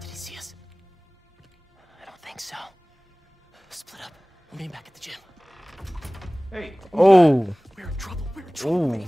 Did he see us? I don't think so. Split up. We'll meet back at the gym. Hey. oh, We're in trouble. We're in trouble. Ooh.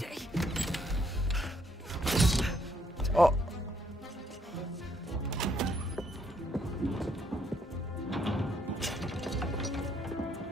Oh.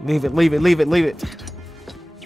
Leave it, leave it, leave it, leave it.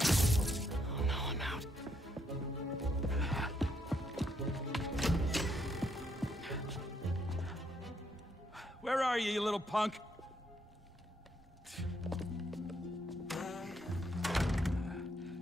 Oh no, I'm out. Where are you, you little punk?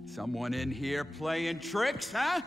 Someone in here playing tricks, huh?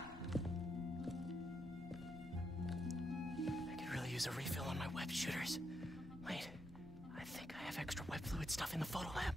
I could really use a refill on my web shooters. Wait, I think I have extra web fluid stuff in the photo lab.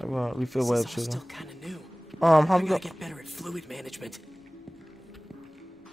How about refill This web is all shooter? still kind of new. Um, how I we gotta go? get better at fluid management.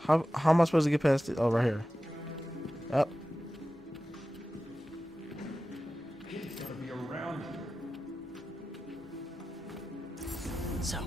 How how am I supposed to get past it? Oh, right here. Yep. Kid's gotta be around So,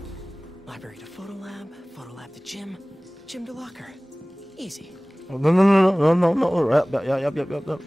library to photo lab, photo lab to gym, gym to locker. Easy. Oh, no, no, no, no, no, no, no. Yep, yep, yep, yep, yep, yep.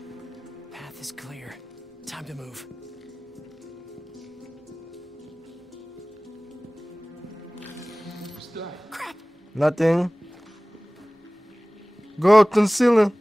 Path is clear. Time to move. Nothing. Go up to the ceiling.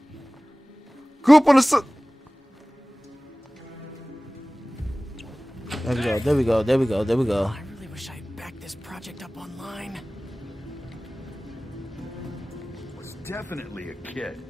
Go up on the ceiling. There we go. There we go. There we go. There we go. I really wish I'd backed this project up online. Was definitely a kid.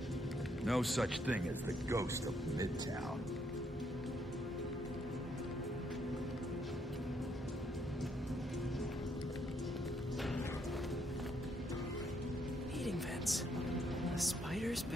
No such thing as the ghost of Midtown.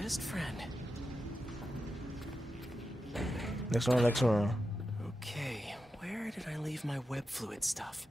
Best friend. Next one. Next one. Okay, where did I leave my web fluid stuff?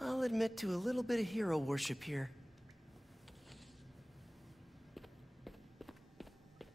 I'll admit to a little bit of hero worship here.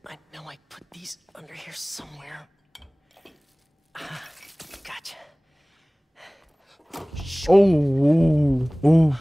I know I put these under here somewhere. Ah, gotcha. Oh, ooh, ooh.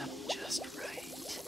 Up just right.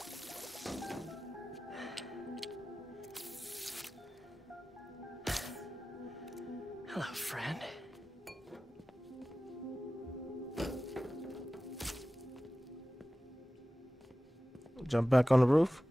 Hello, friend. Jump back on the roof.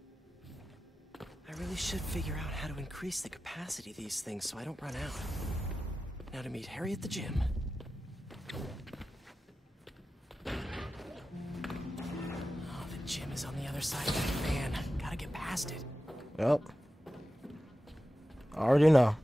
I really should figure out how to increase the capacity of these things so I don't run out. Now to meet Harry at the gym. Side of that. Gotta get past it. Yep. I already know.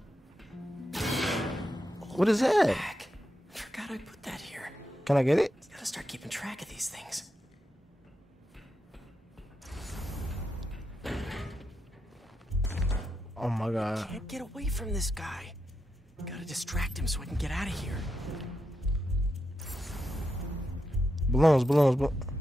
What is that? Forgot I put that here. Can I get it? Gotta start keeping track of these things. Oh my god. Can't get away from this guy. Gotta distract him so I can get out of here. Balloons, balloons, balloons.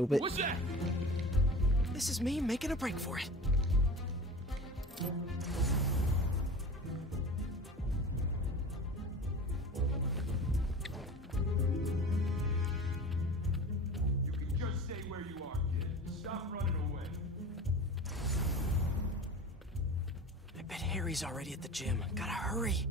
Stupid. What's that? This is me making a break for it. Just stay where you are, kid. Stop running away. I bet Harry's already at the gym. Gotta hurry.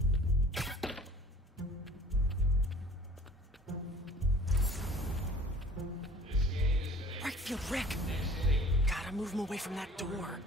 From that door.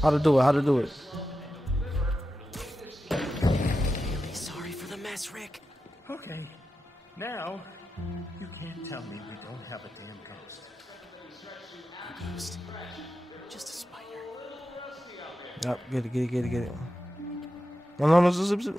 How to do it? How to do it? Really sorry for the mess, Rick. Okay. Now, you can't tell me we don't have a damn ghost. Ghost. Just a spider. Yep, get it, get it, get it, get it. No, no, no, zip, zip, zip.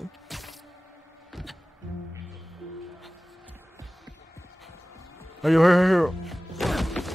Are you here, here, here?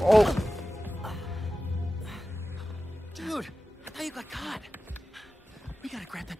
Oh,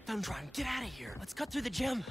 gotta grab that thumb drive and get out of here. Let's cut through the gym.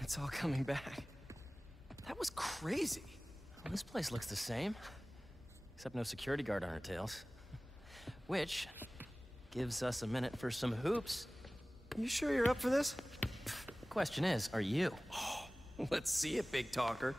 It's all coming back. That was crazy. Well, this place looks the same. Except no security guard on our tails. Which gives us a minute for some hoops. You sure you're up for this? Question is, are you? Let's see it, big talker.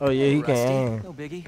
oh yeah, he Rusty, can aim. No biggie.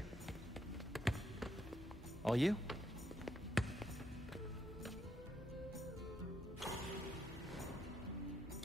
All you?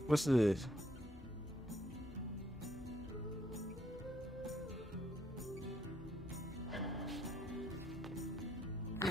What's this?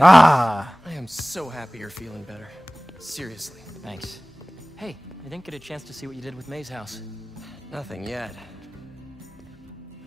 Ah! I am so happy you're feeling better. Seriously. Thanks. Hey, I didn't get a chance to see what you did with May's house. Nothing yet.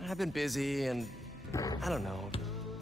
I've been busy and I don't know.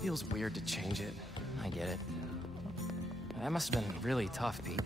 Feels weird to change it. I get it. That must have been really tough, Pete.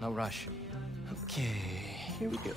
No rush. Okay, here we go.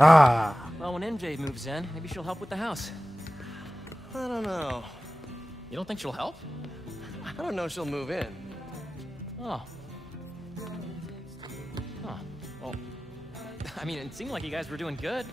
Ah! Well, when MJ moves in, maybe she'll help with the house. I don't know. You don't think she'll help? I don't know she'll move in. Oh. I mean, it seemed like you guys were doing good.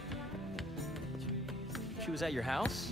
She was at your house?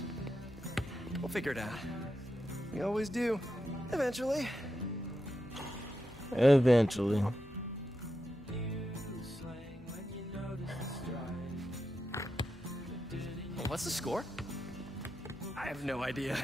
We'll figure it out. We always do. Eventually. Eventually. Well, what's the score? I have no idea.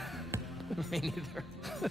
Me neither.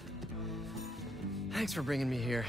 Thanks for bringing me here.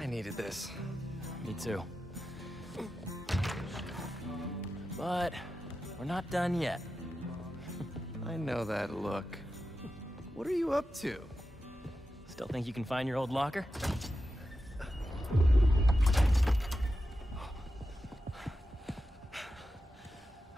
I needed this. Me too. But we're not done yet. I know that look. What are you up to? Still think you can find your old locker?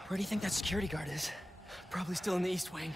Where do you think that security guard is? Probably still in the East Wing.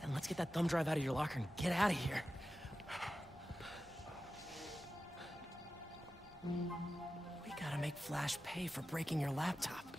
Then let's get that thumb drive out of your locker and get out of here. We gotta make Flash pay for breaking your laptop.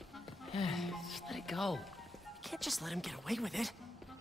Just let it go. You can't just let him get away with it.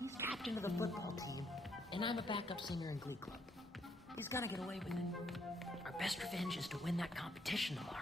He's captain of the football team, and I'm a backup singer in Glee Club. He's gotta get away with it. Our best revenge is to win that competition tomorrow.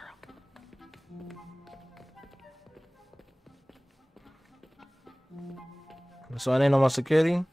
So it ain't no more security.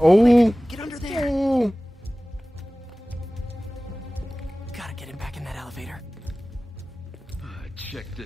Oh. Get under there. Oh.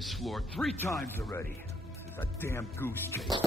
This floor three times already. This is a damn goose chase.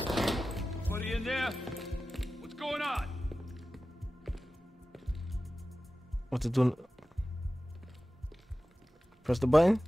Anybody in there? What's going on? What to do? Press the button.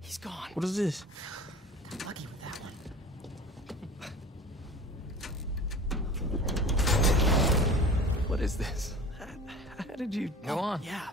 He's gone. What is this? Lucky with that one. What is this? How did you oh, go on? Yeah.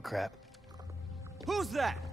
Oh crap. Who's that?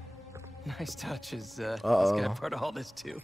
Nice touch. Is uh, Uh-oh. this guy part of all this too?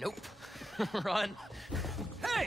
Nope. Run. Hey!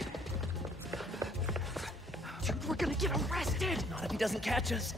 Dude, we're gonna get arrested! Not if he doesn't catch us.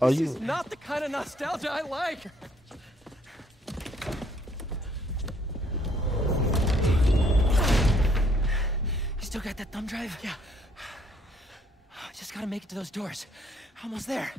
Oh, This you. is not the kind of nostalgia I like. Got that thumb drive? Yeah. I Just gotta make it to those doors. Almost there.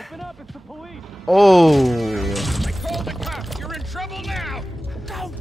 Open up, it's the police. Oh. I called the cops. You're in trouble now. No!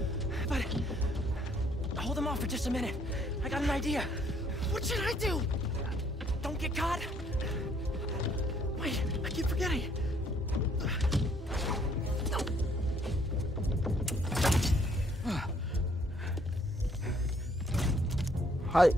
But hold them off for just a minute. I got an idea. What should I do? Don't get caught. Wait, I keep forgetting. No. Hi.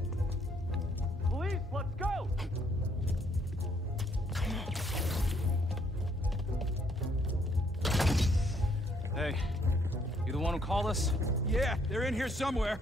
Us? Yeah, they're in here somewhere.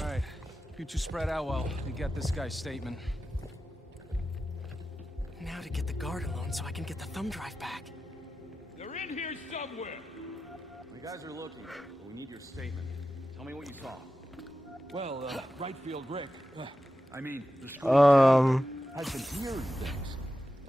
All right, you two spread out well you get this guy's statement. Now to get the guard alone so I can get the thumb drive back. They're in here somewhere. The guys are looking. We need your statement. Tell me what you saw. Well, uh, right field Rick. Uh, I mean, the school. Um. I've been hearing things.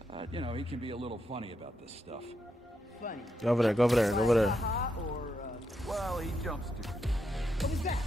Uh, you know, he can be a little funny about this stuff. Funny. Go over there. Go over there. Go over there. Or, Well, he jumps to. what was that?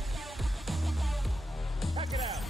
Check it out.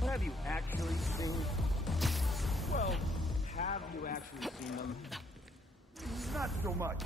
What have you actually seen? Well, have you actually seen them? Not so much.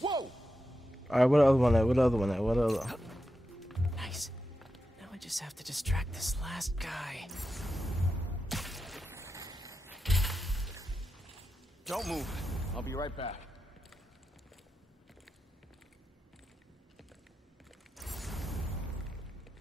Whoa! All right. What other one? At? What other one? At? What other? Nice. Now I just have to distract this last guy. Don't move. I'll be right back.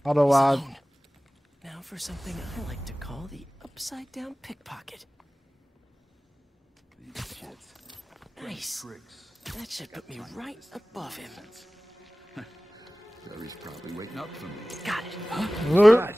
Otherwise. Now for something I like to call the upside down pickpocket. Nice. That should put me right above him. Barry's probably waiting up for me. Got it. Huh?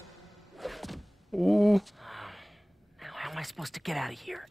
Ooh. Now how am I supposed to get out of here?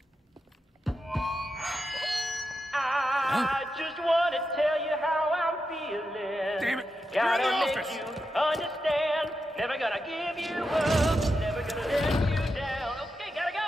I just want to tell you how I'm feeling. Damn it! Gotta You're in the make office. you understand. Never gonna give you up. Never gonna let you down. Okay, gotta go.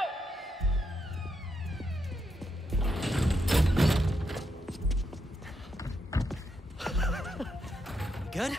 Good?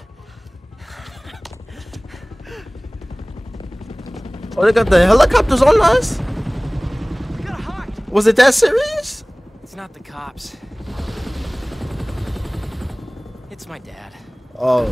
Oh, they got the helicopters on us. We gotta hide. Was it that serious? It's not the cops. It's my dad. Oh.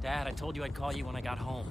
Dad, I told you I'd call you when I got home.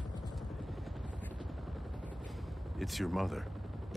It's your mother.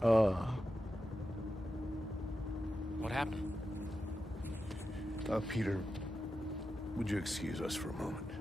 Uh. What happened? Uh, Peter, would you excuse us for a moment?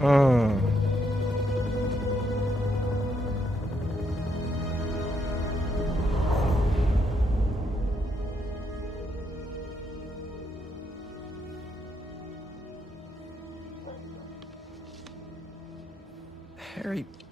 Mm.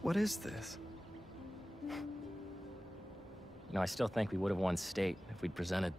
What is this? You know, I still think we would have won state if we'd presented.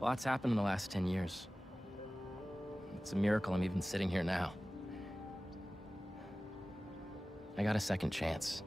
Lot's happened in the last 10 years. It's a miracle I'm even sitting here now. I got a second chance.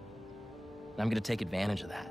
And I'm gonna take advantage of that.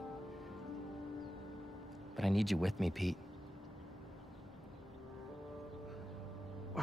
But I need you with me, Pete.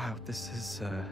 Wow, this is, uh,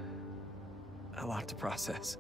a lot to process.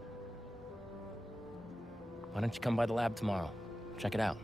Why don't you come by the lab tomorrow? Check it out.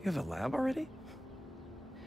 You have a lab already?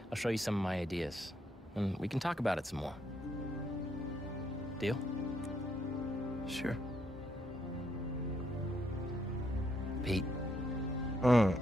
I'll show you some of my ideas. And we can talk about it some more. Deal? Sure. Pete. Mm.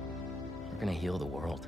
We're gonna heal the world.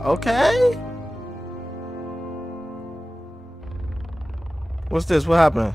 Okay. What's this? What happened?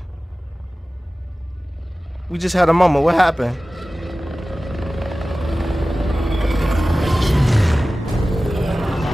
We just had a moment. What happened?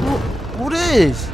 Who, who this?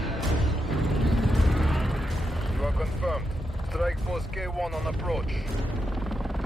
You are confirmed. Strike Force K1 on approach.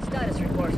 Status report.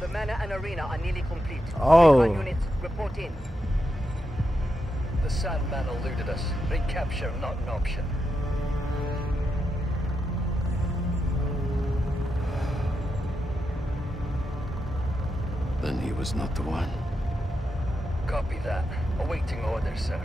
The mana and arena are nearly complete. Oh. Recon units, report in. The Sandman eluded us. Recapture, not an option. Was not the one. Copy that. Awaiting orders, sir.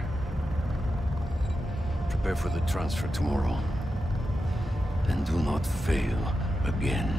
Prepare for the transfer tomorrow. And do not fail again.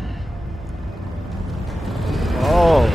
Oh.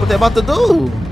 What they about to do?